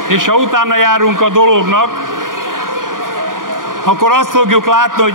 és ha utána járunk a dolognak, akkor azt fogjuk látni, hogy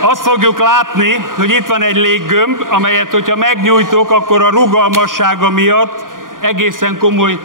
azt fogjuk látni, hogy itt van egy léggömb, amelyet, hogyha megnyújtok, akkor a rugalmassága miatt egészen komoly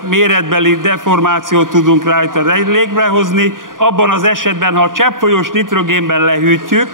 méretbeli deformációt tudunk rajta légbe Abban az esetben, ha a cseppfolyós nitrogénben lehűtjük,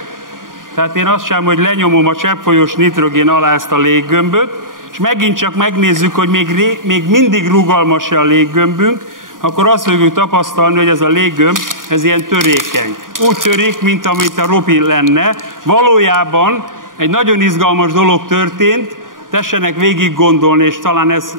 tehát én azt sem, hogy lenyomom a cseppfolyós nitrogén alá ezt a léggömböt, és megint csak megnézzük, hogy még, ré, még mindig rugalmas-e a léggömbünk, akkor azt fogjuk tapasztalni, hogy ez a léggömb, ez ilyen törékeny. Úgy törik, mint amit a ropi lenne. Valójában egy nagyon izgalmas dolog történt, tessenek végig gondolni, és talán ez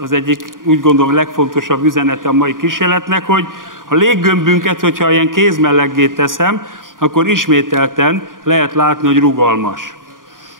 az egyik, úgy gondolom, legfontosabb üzenete a mai kísérletnek, hogy a léggömbünket, hogyha ilyen kézmeleggé teszem, akkor ismételten lehet látni, hogy rugalmas.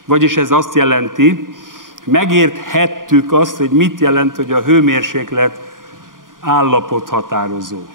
Vagyis ez azt jelenti, megérthettük azt, hogy mit jelent, hogy a hőmérséklet állapot határozó.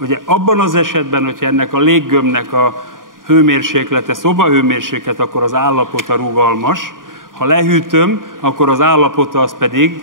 Ugye abban az esetben, hogyha ennek a léggömnek a hőmérséklete szobahőmérséklet, akkor az állapota rugalmas. Ha lehűtöm, akkor az állapota az pedig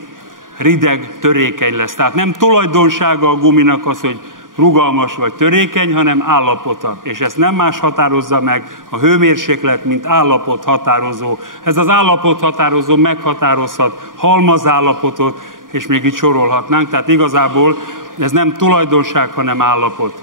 rideg, törékeny lesz. Tehát nem tulajdonsága a guminak az, hogy rugalmas vagy törékeny, hanem állapota. És ezt nem más határozza meg a hőmérséklet, mint állapot határozó. Ez az állapot határozó meghatározhat halmazállapotot, és még itt sorolhatnánk. Tehát igazából ez nem tulajdonság, hanem állapot.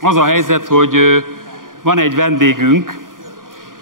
Az a helyzet, hogy van egy vendégünk,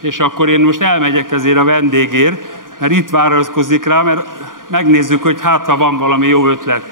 és akkor én most elmegyek ezért a vendégért, mert itt várakozik rá, mert megnézzük, hogy hát ha van valami jó ötlet.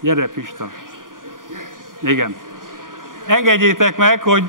Gyere, Pista. Igen. Engedjétek meg, hogy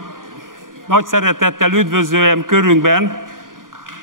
nagy szeretettel üdvözöljem körünkben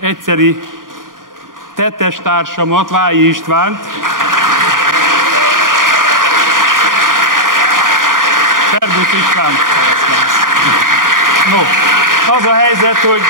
egyszeri tettes társamat, Vályi Istvánt. Szerbusz István! No, az a helyzet, hogy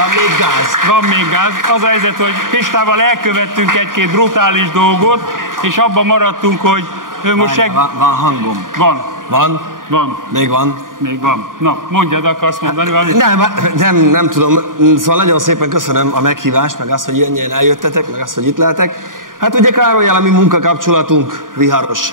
Van még gáz. van még gáz. Az a helyzet, hogy Pistával elkövettünk egy-két brutális dolgot, és abban maradtunk, hogy ő most seg... Van, van hangom. Van, Van? van, Még van? még van. Na, mondjad, akarsz mondani valamit? Nem, nem, nem tudom. Szóval nagyon szépen köszönöm a meghívást, meg azt, hogy ennyien eljöttetek, meg azt, hogy itt lehetek. Hát ugye Károlyal a mi munkakapcsolatunk viharos.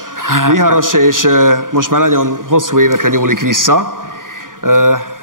Viharos, és uh, most már nagyon hosszú évekre nyúlik vissza. Uh,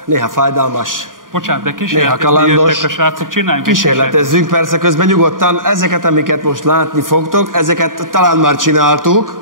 néha fájdalmas, Bocsánat, de jöttek a srácok, csináljunk Kísérletezzünk persze közben nyugodtan. Ezeket, amiket most látni fogtok, ezeket talán már csináltuk.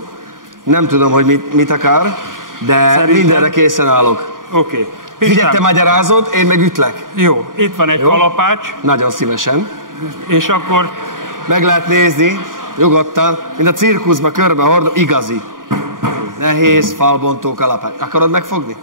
Nem tudom, hogy mit, mit akar, de Szerintem- mindenre készen állok. Oké. Okay. Figyelj, te magyarázod, én meg ütlek. Jó, itt van egy Jó. kalapács, Nagyon szívesen. és akkor Meg lehet nézni, nyugodtan, mint a cirkuszba körbe hordó, igazi. Nehéz, falbontó kalapács. Akarod megfogni?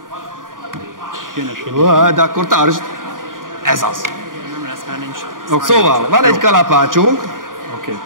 kéne De akkor tartsd. Ez az. Okay. Szóval, van egy kalapácsunk, Oké.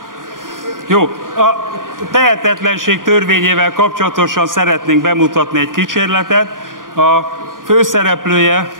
Jó, a tehetetlenség törvényével kapcsolatosan szeretnénk bemutatni egy kísérletet. A főszereplője,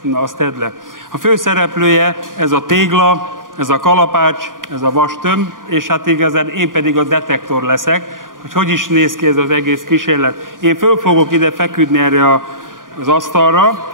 na azt tedd le, a főszereplője ez a tégla, ez a kalapács, ez a vastöm, és hát igazán én pedig a detektor leszek, hogy hogy is néz ki ez az egész kísérlet. Én föl fogok ide feküdni erre a, az asztalra,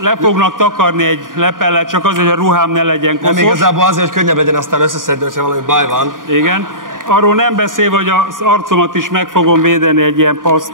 le fognak takarni egy lepellet, csak azért, hogy a ruhám ne legyen nem koszos. igazából azért, hogy könnyebb legyen aztán összeszedni, hogyha valami baj van. Igen. Arról nem beszélve, hogy az arcomat is meg fogom védeni egy ilyen paszt.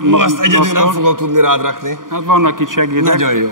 Ma, Azt egyedül nem fogom tudni rád rakni. Hát vannak itt segédek. Nagyon jó.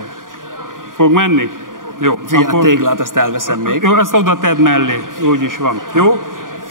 Fog menni? Jó. Figyelj, a téglát azt elveszem még. Jó, ezt oda tedd mellé. Úgy is van. Jó?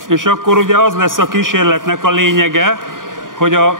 És akkor ugye az lesz a kísérletnek a lényege, hogy a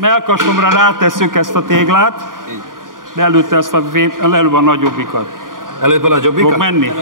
melkasomra rátesszük ezt a téglát, de előtte ezt a, vét, előbb a nagyobbikat. Előbb a nagyobbikat? Fog menni?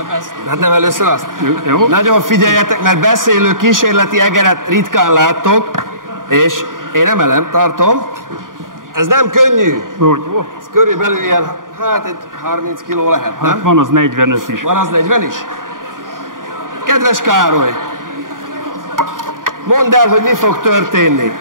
Hát nem először azt? Jó? Nagyon figyeljetek, mert beszélő kísérleti egeret ritkán láttok, és én emelem, tartom. Ez nem könnyű. Úgy. Ez körülbelül ilyen, hát egy 30 kiló lehet, Hát nem? van az 45 is. Van az 40 is? Kedves Károly, mondd el, hogy mi fog történni.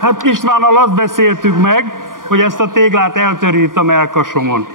Hát Istvánnal azt beszéltük meg, hogy ezt a téglát eltöri itt a melkasomon.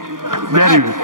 Gyerünk!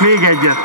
Még egyet.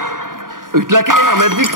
Ütlek én, ameddig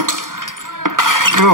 Jó,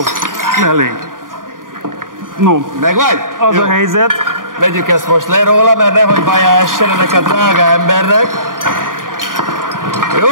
elég. No, meg vagy? az Jó. a helyzet, Vegyük ezt most le róla, mert nehogy bajásson ennek a drága embernek. Jó?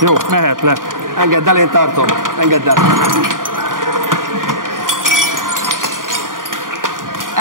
jó, mehet le. Engedd el, én tartom. Engedd el.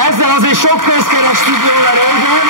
Ezzel azért sok pénzt kerestünk volna rendben.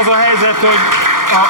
Az a helyzet, hogy a,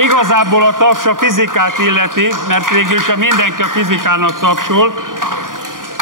igazából a taps a fizikát illeti, mert végül is a mindenki a fizikának tapsol.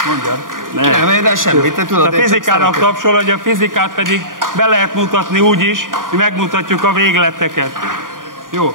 Mondjad. Ne. Nem, én nem semmit, te tudod. A fizikának tapsol, hogy a fizikát pedig be lehet mutatni úgy is, hogy megmutatjuk a végleteket. Jó,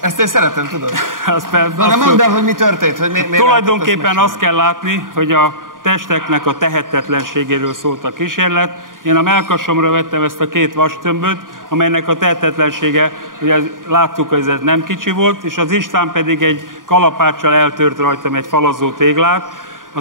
Ezt én szeretem, tudod. az persze. Na, de mondd el, hogy mi történt, hogy mi, Tulajdonképpen azt kell látni, hogy a testeknek a tehetetlenségéről szólt a kísérlet. Én a melkasomra vettem ezt a két vastömböt, amelynek a tehetetlensége, ugye láttuk, hogy ez nem kicsi volt, és az István pedig egy kalapáccsal eltört rajtam egy falazó téglát. A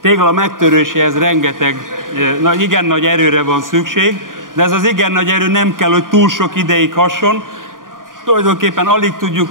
tégla megtöréséhez rengeteg, eh, na, igen nagy erőre van szükség, de ez az igen nagy erő nem kell, hogy túl sok ideig hasson, tulajdonképpen alig tudjuk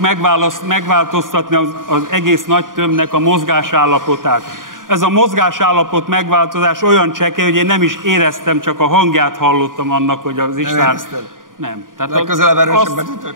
megváltoztatni az, az egész nagy tömnek a mozgásállapotát. Ez a mozgásállapot megváltozás olyan csekély, hogy én nem is éreztem, csak a hangját hallottam annak, hogy az István... érezted? Nem. Tehát Legközelebb erősebbet azt- ütök.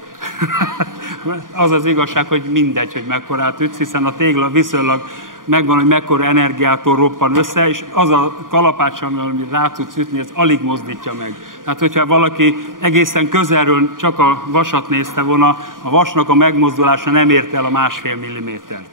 az az igazság, hogy mindegy, hogy mekkorát ütsz, hiszen a tégla viszonylag megvan, hogy mekkora energiától roppan össze, és az a kalapács, amit rá tudsz ütni, ez alig mozdítja meg. Tehát, hogyha valaki egészen közelről csak a vasat nézte volna, a vasnak a megmozdulása nem érte el a másfél millimétert.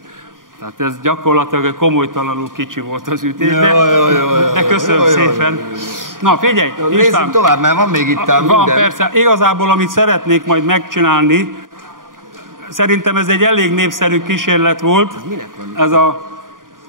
Tehát ez gyakorlatilag komolytalanul kicsi volt az ütés, de, jó, jó, de köszönöm jó, szépen. Na figyelj, István, tovább, mert van még itt ám van minden. persze. Igazából, amit szeretnék majd megcsinálni, szerintem ez egy elég népszerű kísérlet volt, van? ez a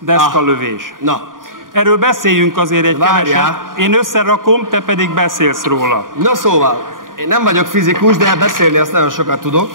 deszkalövés. Na, Erről beszéljünk azért egy Várjál. Én összerakom, te pedig beszélsz róla. na szóval, én nem vagyok fizikus, de beszélni azt nagyon sokat tudok.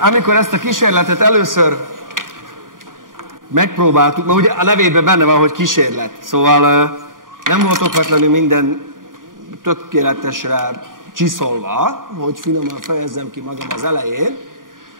Amikor ezt a kísérletet először megpróbáltuk, mert ugye a nevében benne van, hogy kísérlet, szóval nem volt okvetlenül minden tökéletesre csiszolva, hogy finoman fejezzem ki magam az elején,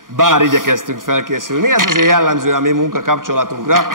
bár igyekeztünk felkészülni. Ez azért jellemző a mi munkakapcsolatunkra,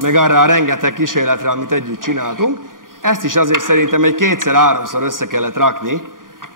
meg arra a rengeteg kísérletre, amit együtt csináltunk. Ezt is azért szerintem egy kétszer-háromszor össze kellett rakni,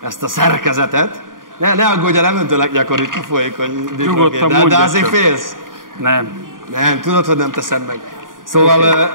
ezt a szerkezetet. Ne, ne aggódj, nem öntölek gyakoritka folyékony Nyugodtan de, de azért félsz. Nem. Nem, tudod, hogy nem teszem meg. Szóval okay. uh,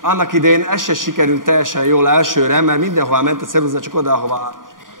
annak idején ez se sikerült teljesen jól elsőre, mert mindenhol ment a ceruza, csak oda, ahova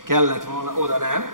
kellett volna, oda nem.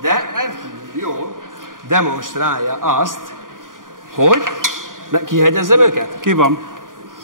De rendkívül jól demonstrálja azt, hogy... Ne, kihegyezzem őket? Ki van?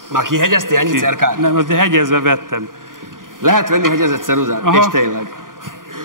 Már kihegyeztél ennyi cerkát? Nem, az hegyezve vettem. Lehet venni hegyezett ceruzát, Aha. és tényleg.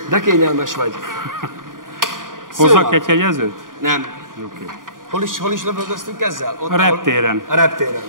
De kényelmes vagy. Hozzak Szóval- egy hegyezőt? Nem. Oké. Hol is, hol is lövöldöztünk ezzel? Ott, A reptéren. ahol- A reptéren.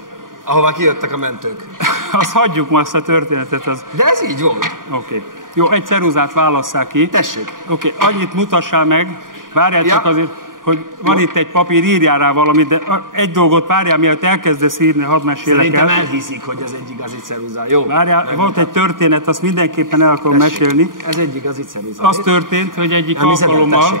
Ahová kijöttek a mentők. Azt hagyjuk ma ezt a történetet. Az... De ez így volt. Oké. Jó, egy ceruzát válasszák ki. Tessék. Oké, annyit mutassál meg, várjál Ja. csak azért, hogy van itt egy papír, írjál rá valamit, de egy dolgot várjál, mielőtt elkezdesz írni, hadd mesélek Szerintem el. elhiszik, hogy az egy igazi ceruza. Jó. Várjál, Nem volt egy történet, azt mindenképpen el akarom Tessék. mesélni. Ez egy igazi ceruza. Az történt, hogy egyik Nem hiszem alkalommal tessék.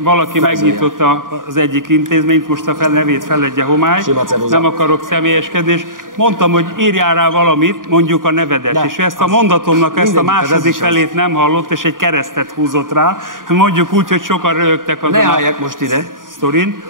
Valaki megnyitotta az egyik intézményt, most a fel nevét feledje homály, nem akarok személyeskedni, és mondtam, hogy írjál rá valamit, mondjuk a nevedet. De, és ezt a mondatomnak ezt a második felét nem hallott, és egy keresztet húzott rá. Mondjuk úgy, hogy sokan rögtek azon Ne a álljak most ide. sztorin.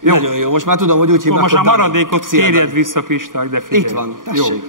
Jó. Nagyon jó. Most már tudom, hogy úgy hívnak, most a maradékot kérjed vissza, Pista, ide figyelj. Itt van, Jó. tessék.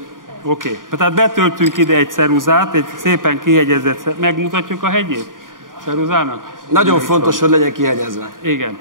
Oké. Tehát betöltünk ide egy ceruzát, egy szépen kihegyezett, megmutatjuk a hegyét ceruzának? Nagyon Itt fontos, hogy legyen kihegyezve. Igen.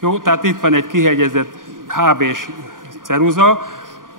Jó, tehát itt van egy kihegyezett HB-s ceruza,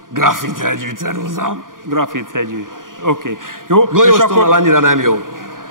Grafithegyű ceruza. grafithegyű. Oké. Jó, és Golyóstól akkor annyira nem jó.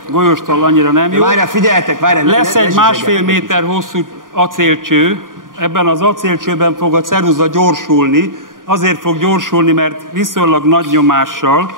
golyóstól annyira nem jó. Várjál, figyeljetek, várjál. Lesz egy másfél méter hosszú acélcső, ebben az acélcsőben fog a ceruza gyorsulni, azért fog gyorsulni, mert viszonylag nagy nyomással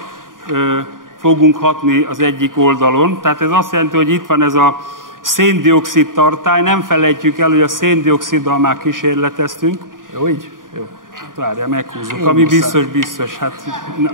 ö, fogunk hatni az egyik oldalon. Tehát ez azt jelenti, hogy itt van ez a széndiokszid tartály, nem felejtjük el, hogy a széndioksziddal már kísérleteztünk. Jó, így? Jó. Várjál, meghúzzuk. Én Ami muszáj. biztos, biztos. Hát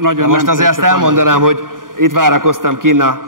nagyon Most nem azért azt elmondanám, hogy itt várakoztam kinn a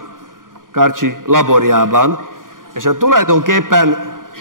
Karcsi laborjában, és a tulajdonképpen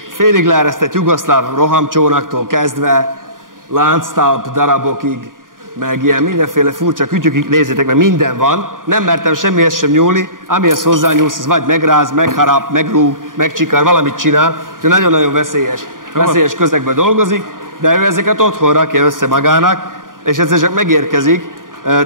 félig leeresztett jugoszláv rohamcsónaktól kezdve lánctalp darabokig, meg ilyen mindenféle furcsa kütyükig, nézzétek meg, minden van. Nem mertem semmihez sem nyúlni, amihez hozzányúlsz, az vagy megráz, megharap, megrúg, megcsikar, valamit csinál, úgyhogy nagyon-nagyon veszélyes, veszélyes közegben dolgozik, de ő ezeket otthon rakja össze magának, és egyszer csak megérkezik,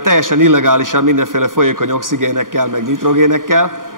teljesen illegálisan mindenféle folyékony oxigénekkel, meg nitrogénekkel,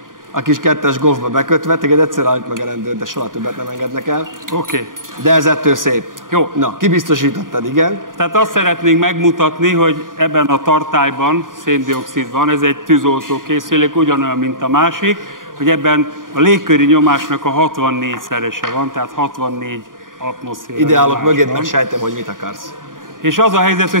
a kis kettes golfba bekötve, téged egyszer állít meg a rendőr, de soha többet nem engednek el. Oké. De ez ettől szép. Jó. Na, kibiztosítottad, igen. Tehát azt szeretnénk megmutatni, hogy ebben a tartályban széndiokszid van, ez egy tűzoltó készülék, ugyanolyan, mint a másik, hogy ebben a légköri nyomásnak a 64-szerese van, tehát 64 atmoszféra Ide állok nyomás mögéd, van. meg sejtem, hogy mit akarsz. És az a helyzet, hogy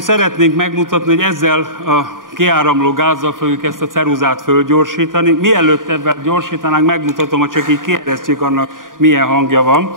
szeretnénk megmutatni, hogy ezzel a kiáramló gázzal fogjuk ezt a ceruzát fölgyorsítani. Mielőtt ebben gyorsítanánk, megmutatom, hogy csak így kérdeztjük annak, milyen hangja van.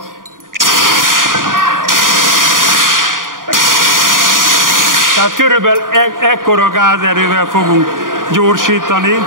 Tehát körülbelül e- ekkora gázerővel fogunk gyorsítani.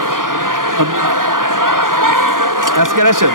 Ezt keresed?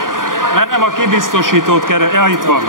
Mert nem a kibiztosítót keres. Ja, itt van.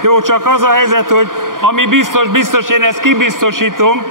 Jó, csak az a helyzet, hogy ami biztos, biztos, én ezt kibiztosítom.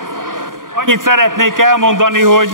Annyit szeretnék elmondani, hogy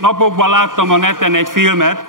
napokban láttam a neten egy filmet.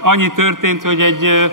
Annyi történt, hogy egy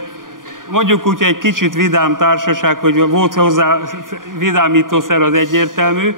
mondjuk úgy egy kicsit vidám társaság, hogy volt hozzá vidámítószer az egyértelmű.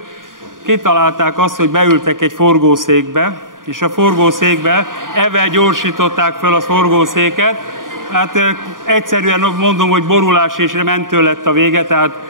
Kitalálták azt, hogy beültek egy forgószékbe, és a forgószékbe ezzel gyorsították fel a forgószéket. Hát egyszerűen mondom, hogy borulás és mentő lett a vége, tehát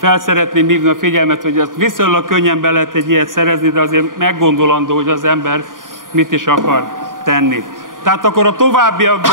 fel szeretném hívni a figyelmet, hogy azt viszonylag könnyen be lehet egy ilyet szerezni, de azért meggondolandó, hogy az ember mit is akar tenni. Tehát akkor a továbbiakban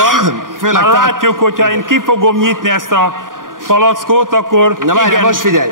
Főleg már tehát- látjuk, hogyha én ki fogom nyitni ezt a palackot, akkor Na várj, igen, most figyelj!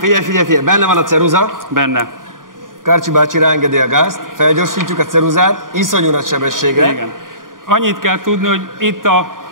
Figyelj, figyelj, figyelj, benne van a ceruza, benne. Kárcsi bácsi ráengedi a gázt, felgyorsítjuk a ceruzát, iszonyú nagy sebességre. Igen. Annyit kell tudni, hogy itt a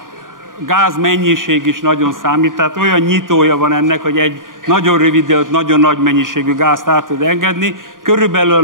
gáz mennyiség is nagyon számít, tehát olyan nyitója van ennek, hogy egy nagyon rövid időt nagyon nagy mennyiségű gázt át tud engedni, körülbelül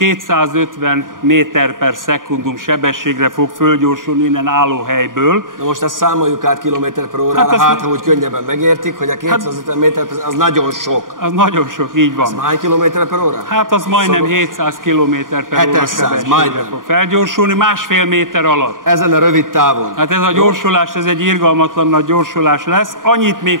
250 méter per szekundum sebességre fog fölgyorsulni innen állóhelyből. Na most ezt számoljuk át kilométer per órára, Hát hát, hát úgy könnyebben megértik, hogy a 250 méter per az nagyon sok. Az nagyon sok, így van. Hány kilométer per óra? Hát az majdnem Szóval- 700 km per óra 700, sebességre majdnem. fog felgyorsulni, másfél méter alatt. Ezen a rövid távon. Hát ez a gyorsulás, ez egy irgalmatlan nagy gyorsulás lesz. Annyit még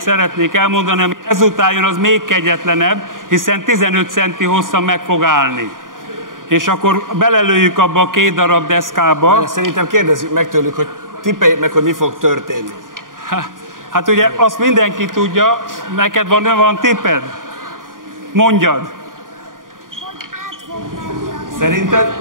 szeretnék elmondani, ami ezután jön, az még kegyetlenebb, hiszen 15 centi hosszan meg fog állni. És akkor belelőjük abba a két darab deszkába. Szerintem kérdezzük meg tőlük, hogy tippeljék meg, hogy mi fog történni. Hát ugye azt mindenki tudja, neked van, nem van tipped? Mondjad, Szerinted?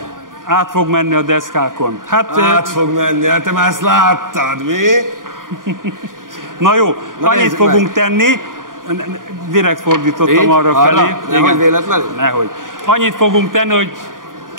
át fog menni a deszkákon. Hát, Át fog menni, hát te már ezt láttad, mi? na jó, Na annyit fogunk tenni, direkt fordítottam Így? arra Arra? felé. Nehogy véletlenül? Nehogy. Annyit fogunk tenni, hogy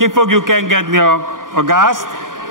ki fogjuk engedni a, a gázt,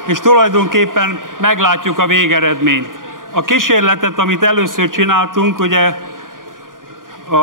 és tulajdonképpen meglátjuk a végeredményt. A kísérletet, amit először csináltunk, ugye a,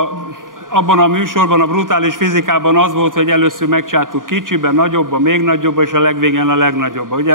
abban a műsorban, a brutális fizikában az volt, hogy először megcsináltuk kicsiben, nagyobban, még nagyobban, és a legvégén a legnagyobban. Ugye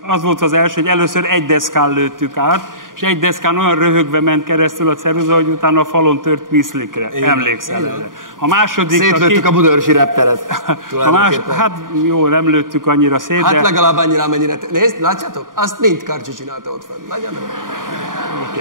az, volt az első, hogy először egy deszkán lőttük át, és egy deszkán olyan röhögve ment keresztül a ceruza, hogy utána a falon tört piszlikre. Igen. Emlékszel Igen. erre. A második... Szétlőttük a budörsi repteret. a más, hát jó, nem lőttük annyira szét, Hát de legalább annyira, amennyire... Nézd, látjátok? Azt mind Karcsi csinálta ott fenn. Látjátok?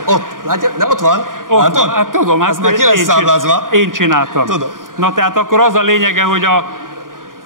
Ott, látjátok? De ott van. ott, Látod? hát tudom, hát már ki én lesz számlázva. Én csináltam. Tudom. Na tehát akkor az a lényege, hogy a,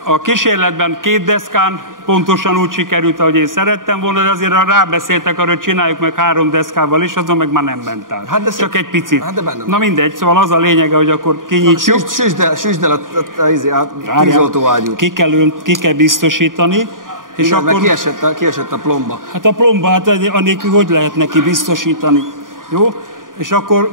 a kísérletben két deszkán pontosan úgy sikerült, ahogy én szerettem volna, de azért rábeszéltek arra, hogy csináljuk meg három deszkával is, azon meg már nem ment át. Hát de Csak egy picit. Hát de benne. Na mindegy, szóval az a lényege, hogy akkor kinyitjuk. Süsd, süsd el, süsd el a, a, a, a, Várjál. tűzoltóágyút. Ki kell, ki kell biztosítani, és Igen, akkor... kiesett a, kiesett a plomba. Hát a plombát anélkül hogy lehet neki biztosítani? Jó? És akkor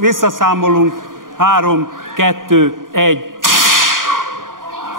visszaszámolunk. Három, kettő, egy.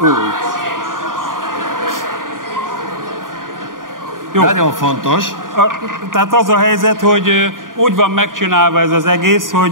Úgy. Jó. Nagyon fontos. A, tehát az a helyzet, hogy úgy van megcsinálva ez az egész, hogy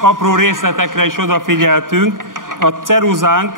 apró részletekre is odafigyeltünk. A ceruzánk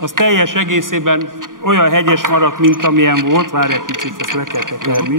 az teljes egészében olyan hegyes maradt, mint amilyen volt. Várj egy picit, ezt le kell tekerni.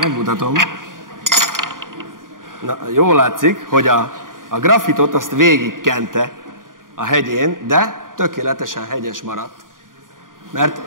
Megmutatom. Na, jól látszik, hogy a, a grafitot azt végig kente a hegyén, de tökéletesen hegyes maradt. Mert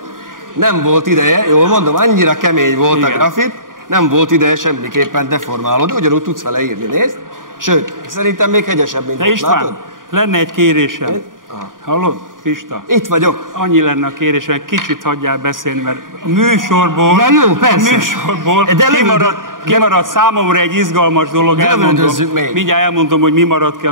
nem volt ideje, jól mondom, annyira kemény volt Igen. a grafit, nem volt ideje semmiképpen deformálódni, ugyanúgy tudsz vele írni, nézd. Sőt, szerintem még hegyesebb, mint De volt, István, látod? lenne egy kérésem. Ah. Hallod, Pista? Itt vagyok. Annyi lenne a kérésem, hogy kicsit hagyjál beszélni, mert a műsorból, De jó, persze. a műsorból De lövöldö- kimaradt, kimaradt számomra egy izgalmas dolog, De elmondom, még. mindjárt elmondom, hogy mi maradt ki a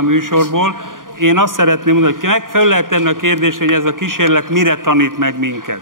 műsorból. Én azt szeretném mondani, hogy meg fel lehet tenni a kérdést, hogy ez a kísérlet mire tanít meg minket.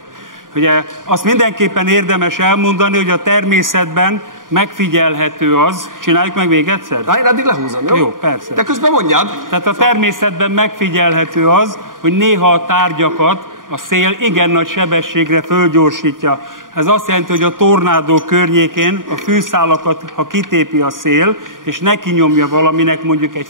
Ugye azt mindenképpen érdemes elmondani, hogy a természetben megfigyelhető az, csináljuk meg még egyszer? Na, én addig lehúzom, jó? Jó, persze. De közben mondjad. Tehát a természetben megfigyelhető az, hogy néha a tárgyakat a szél igen nagy sebességre fölgyorsítja. Ez azt jelenti, hogy a tornádó környékén a fűszálakat, ha kitépi a szél, és neki nyomja valaminek, mondjuk egy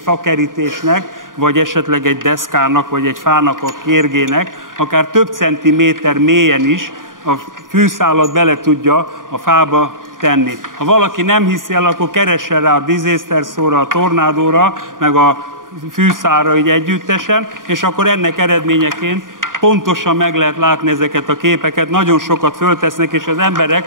fakerítésnek, vagy esetleg egy deszkának, vagy egy fának a kérgének, akár több centiméter mélyen is a fűszálat bele tudja a fába tenni. Ha valaki nem hiszi el, akkor keressen rá a disaster szóra, a tornádóra, meg a fűszára így együttesen, és akkor ennek eredményeként pontosan meg lehet látni ezeket a képeket, nagyon sokat föltesznek, és az emberek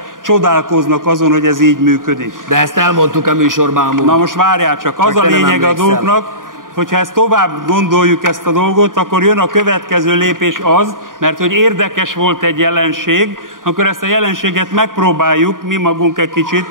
csodálkoznak azon, hogy ez így működik. De ezt elmondtuk a műsorban amúgy. Na most várjál csak, az Csak a lényeg a dolgoknak, hogyha ezt tovább gondoljuk ezt a dolgot, akkor jön a következő lépés az, mert hogy érdekes volt egy jelenség, akkor ezt a jelenséget megpróbáljuk mi magunk egy kicsit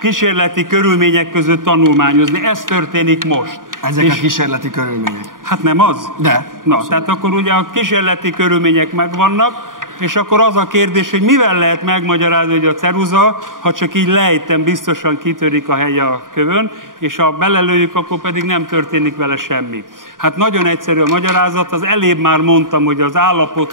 kísérleti körülmények között tanulmányozni. Ez történik most. Ezek a kísérleti körülmények. Hát nem az? De. Na, tehát akkor ugye a kísérleti körülmények megvannak, és akkor az a kérdés, hogy mivel lehet megmagyarázni, hogy a ceruza, ha csak így lejtem, biztosan kitörik a helye a kövön, és ha belelőjük, akkor pedig nem történik vele semmi. Hát nagyon egyszerű a magyarázat, az elébb már mondtam, hogy az állapot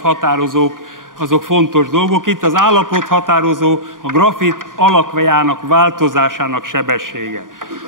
határozók azok fontos dolgok. Itt az állapot határozó a grafit alakjának változásának sebessége.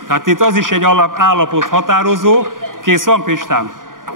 Tehát itt az is egy alap, állapot határozó. Kész van, Pistán?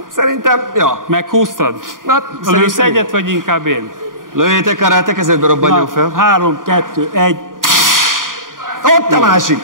Szerintem, ja. Meghúztad? Na, Lősz egyet, vagy inkább én? Lőjétek karate, kezedbe robbanjon fel. három, kettő, egy. Ott a másik.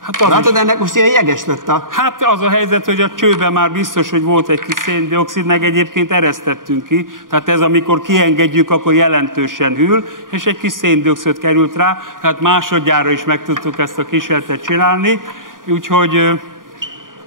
Hát az, is. Látod, ennek most ilyen jeges lett a... hát az a helyzet, hogy a csőben már biztos, hogy volt egy kis széndiokszid, meg egyébként eresztettünk ki. Tehát ez, amikor kiengedjük, akkor jelentősen hűl, és egy kis széndiokszid került rá. Tehát másodjára is meg tudtuk ezt a kísérletet csinálni. Úgyhogy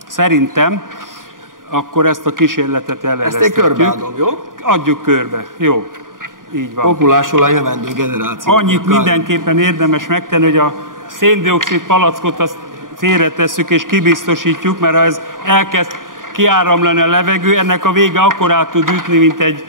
szerintem akkor ezt a kísérletet Ezt én körbeadom, jó? Adjuk körbe. Jó. Így van. Populásul a jövendő generáció. Annyit mindenképpen érdemes megtenni, hogy a széndiokszid palackot azt félretesszük és kibiztosítjuk, mert ha ez elkezd kiáramlani a levegő, ennek a vége akkor át tud ütni, mint egy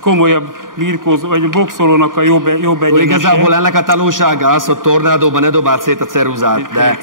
komolyabb birkózó, vagy boxolónak a jobb, jobb Igazából egyenesé. ennek a tanulsága az, hogy tornádóban ne dobáld szét a ceruzát, de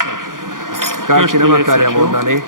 Kárcsi nem Köszi, akarja szíves, jó?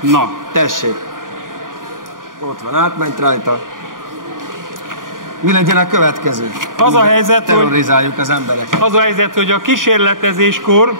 Na, Tessék. Ott van, átment rajta. Mi legyen a következő? Az a helyzet, hogy- Terrorizáljuk az emberek. az a helyzet, hogy a kísérletezéskor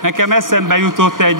nekem eszembe jutott egy,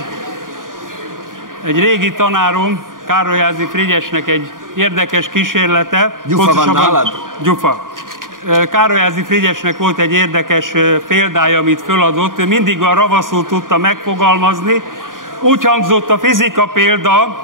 egy régi tanárom, Károlyázi Frigyesnek egy érdekes kísérlete. Gyufa van nálad? Gyufa. Károlyázi Frigyesnek volt egy érdekes példája, amit föladott. Ő mindig a ravaszul tudta megfogalmazni. Úgy hangzott a fizika példa,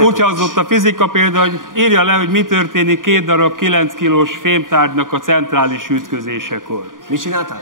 úgy hangzott a fizika példa, hogy írja le, hogy mi történik két darab 9 kilós fémtárgynak a centrális ütközésekor. Mit csináltál?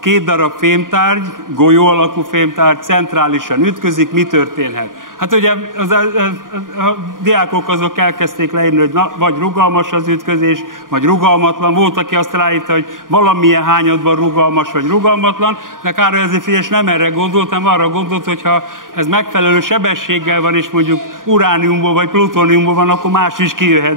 Két darab fémtárgy, golyó alakú fémtárgy centrálisan ütközik, mi történhet? Hát ugye az, a, a, a diákok azok elkezdték leírni, hogy na, vagy rugalmas az ütközés, vagy rugalmatlan. Volt, aki azt ráírta, hogy valamilyen hányadban rugalmas vagy rugalmatlan, de Károly ezért Frigyes nem erre gondolt, hanem arra gondolt, hogy ha ez megfelelő sebességgel van, és mondjuk urániumból vagy plutóniumból van, akkor más is kijöhet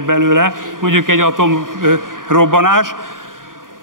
belőle, mondjuk egy atom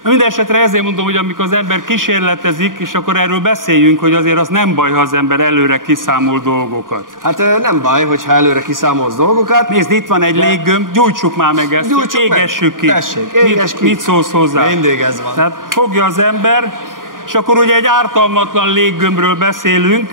ö, robbanás. Minden esetre ezért mondom, hogy amikor az ember kísérletezik, és akkor erről beszéljünk, hogy azért az nem baj, ha az ember előre kiszámol dolgokat. Hát nem baj, hogyha előre kiszámolsz dolgokat. Nézd, itt van egy léggömb, gyújtsuk már meg ezt, Gyújtsuk meg. égessük ki. Tessék, éges mit, ki. mit szólsz hozzá? Mindig ez van. Tehát fogja az ember, és akkor ugye egy ártalmatlan léggömbről beszélünk,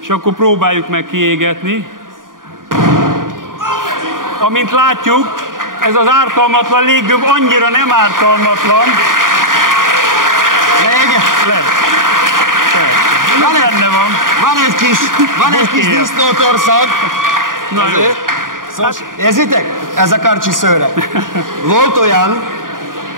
és akkor próbáljuk meg kiégetni. Amint látjuk, ez az ártalmatlan léggömb annyira nem ártalmatlan, Még, le. Van egy- Benne van. van egy kis, van egy kis disznótorszag. Na jó. Szóval, érzitek? Ez a karcsi szőre. Volt olyan,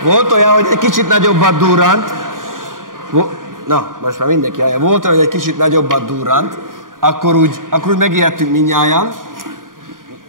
volt olyan, hogy egy kicsit nagyobbat durrant. Na, most már mindenki hallja. Volt olyan, hogy egy kicsit nagyobbat durrant. Akkor úgy, akkor úgy megijedtünk mindnyájan.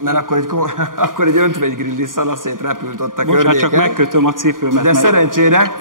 Mert akkor egy, ko- akkor egy öntvegygrilli szanaszét repült ott a Bocsánat, környéken. csak megkötöm a cipőmet. De mert- szerencsére,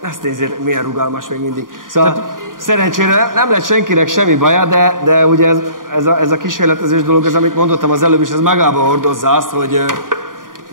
ezt nézzétek, milyen rugalmas még mindig. Szóval szerencsére nem lett senkinek semmi baja, de, de ugye ez, ez, a, ez a kísérletezés dolog, ez amit mondottam az előbb is, ez magába hordozza azt, hogy,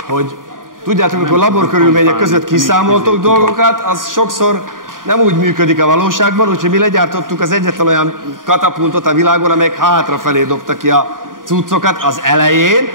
hogy tudjátok, amikor laborkörülmények között kiszámoltok dolgokat, az sokszor nem úgy működik a valóságban, úgyhogy mi legyártottuk az egyetlen olyan katapultot a világon, amelyek hátrafelé dobta ki a cuccokat az elején.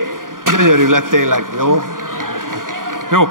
Gyönyörű lett tényleg, jó? Jó.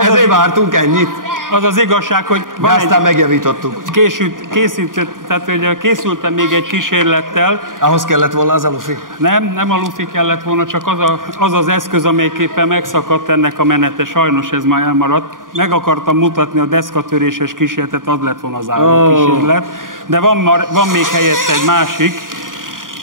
Ezért vártunk ennyit, az az igazság, hogy de van egy aztán megjavítottuk. Késült, készült, tehát hogy készültem még egy kísérlettel, Ahhoz kellett volna az a lufi. nem, nem a lufi kellett volna, csak az, a, az az eszköz, amelyiképpen megszakadt ennek a menete, sajnos ez már elmaradt. Meg akartam mutatni a deszkatöréses kísérletet, az lett volna az álló Ó. kísérlet. De van, mar, van még helyette egy másik,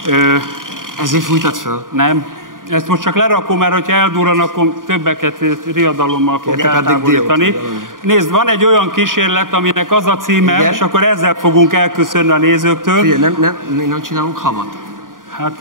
ö, Ezért fújtad föl? nem, ezt most csak lerakom, mert hogyha eldurran, akkor többeket riadalommal fog eltávolítani. Nézd, van egy olyan kísérlet, aminek az a címe, Igen. és akkor ezzel fogunk elköszönni a nézőktől. Figyelj, nem, nem, nem csinálunk havat. Hát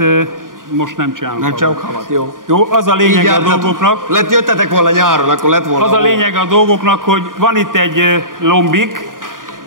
most nem csinálunk. Nem csinálunk havat, jó. Jó, az a lényeg a jártatok. dolgoknak, Lett, jöttetek volna nyáron, akkor lett volna az a lényeg a dolgoknak, hogy van itt egy lombik,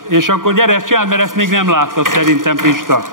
és akkor gyere, ezt csináld, mert ezt még nem láttad szerintem, Pista.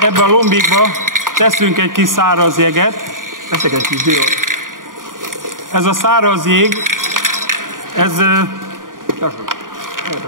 Ebbe a lombikba teszünk egy kis száraz jeget, Teszek egy kis diót. ez a száraz jég, ez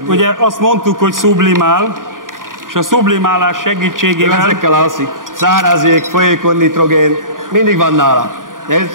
ugye azt mondtuk, hogy sublimál, és a sublimálás segítségével... Ezekkel alszik. Száraz jég, folyékony nitrogén, mindig van nála. Érd?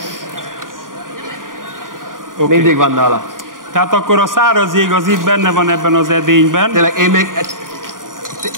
Oké. Mindig van nála. Tehát akkor a száraz jég az itt benne van ebben az edényben. Tényleg, én még,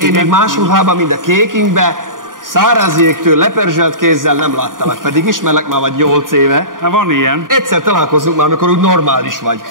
én még más ruhában, mint a kékingbe, száraz jégtől leperzselt kézzel nem láttalak, pedig ismerlek már vagy 8 éve. Hát van ilyen. Egyszer találkozunk már, amikor úgy normális vagy.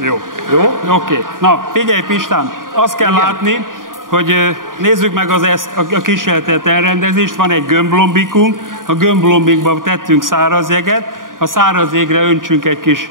Jó. Jó? Oké. Okay. Na, figyelj Pistán, azt kell Igen. látni, hogy nézzük meg az ezt, a, kísérletet elrendezést. Van egy gömblombikunk, a gömblombikba tettünk száraz jeget, a száraz jégre öntsünk egy kis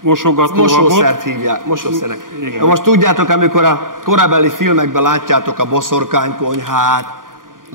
mosogatóanyagot. Mosószert hívják, mosószerek. Igen. Na most tudjátok, amikor a korabeli filmekben látjátok a boszorkánykonyhát,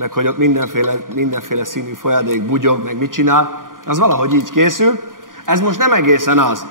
meg hogy ott mindenféle, mindenféle színű folyadék bugyog, meg mit csinál, az valahogy így készül. Ez most nem egészen az.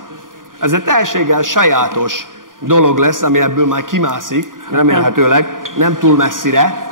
Ez egy teljességgel sajátos dolog lesz, ami ebből már kimászik, remélhetőleg, nem túl messzire.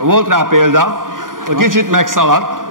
Volt rá példa, hogy kicsit megszaladt,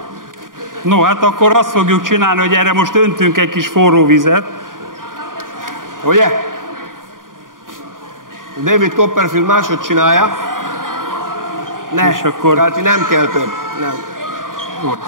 No, hát akkor azt fogjuk csinálni, hogy erre most öntünk egy kis forró vizet. Ugye? David Copperfield máshogy csinálja. Ne, És akkor- Káti, nem kell több. Nem.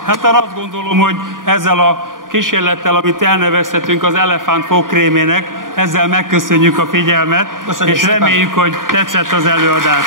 Hát én azt gondolom, hogy ezzel a kísérlettel, amit elnevezhetünk az elefánt fogkrémének, ezzel megköszönjük a figyelmet, Köszönjük és szépen. reméljük, hogy tetszett az előadás.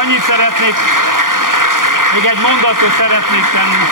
Annyit szeretnék, még egy mondatot szeretnék tenni.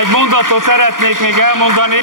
Egy mondatot szeretnék még elmondani.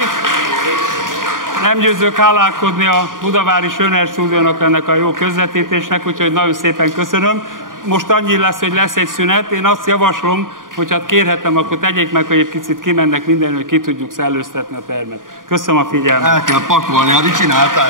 Nem győzök hálálkodni a Budavári Söner Stúdiónak ennek a jó közvetítésnek, úgyhogy nagyon szépen köszönöm. Most annyi lesz, hogy lesz egy szünet. Én azt javaslom, hogy hát kérhetem, akkor tegyék meg, hogy egy picit kimennek minden, hogy ki tudjuk szellőztetni a termet. Köszönöm a figyelmet. El kell pakolni, addig csináltál.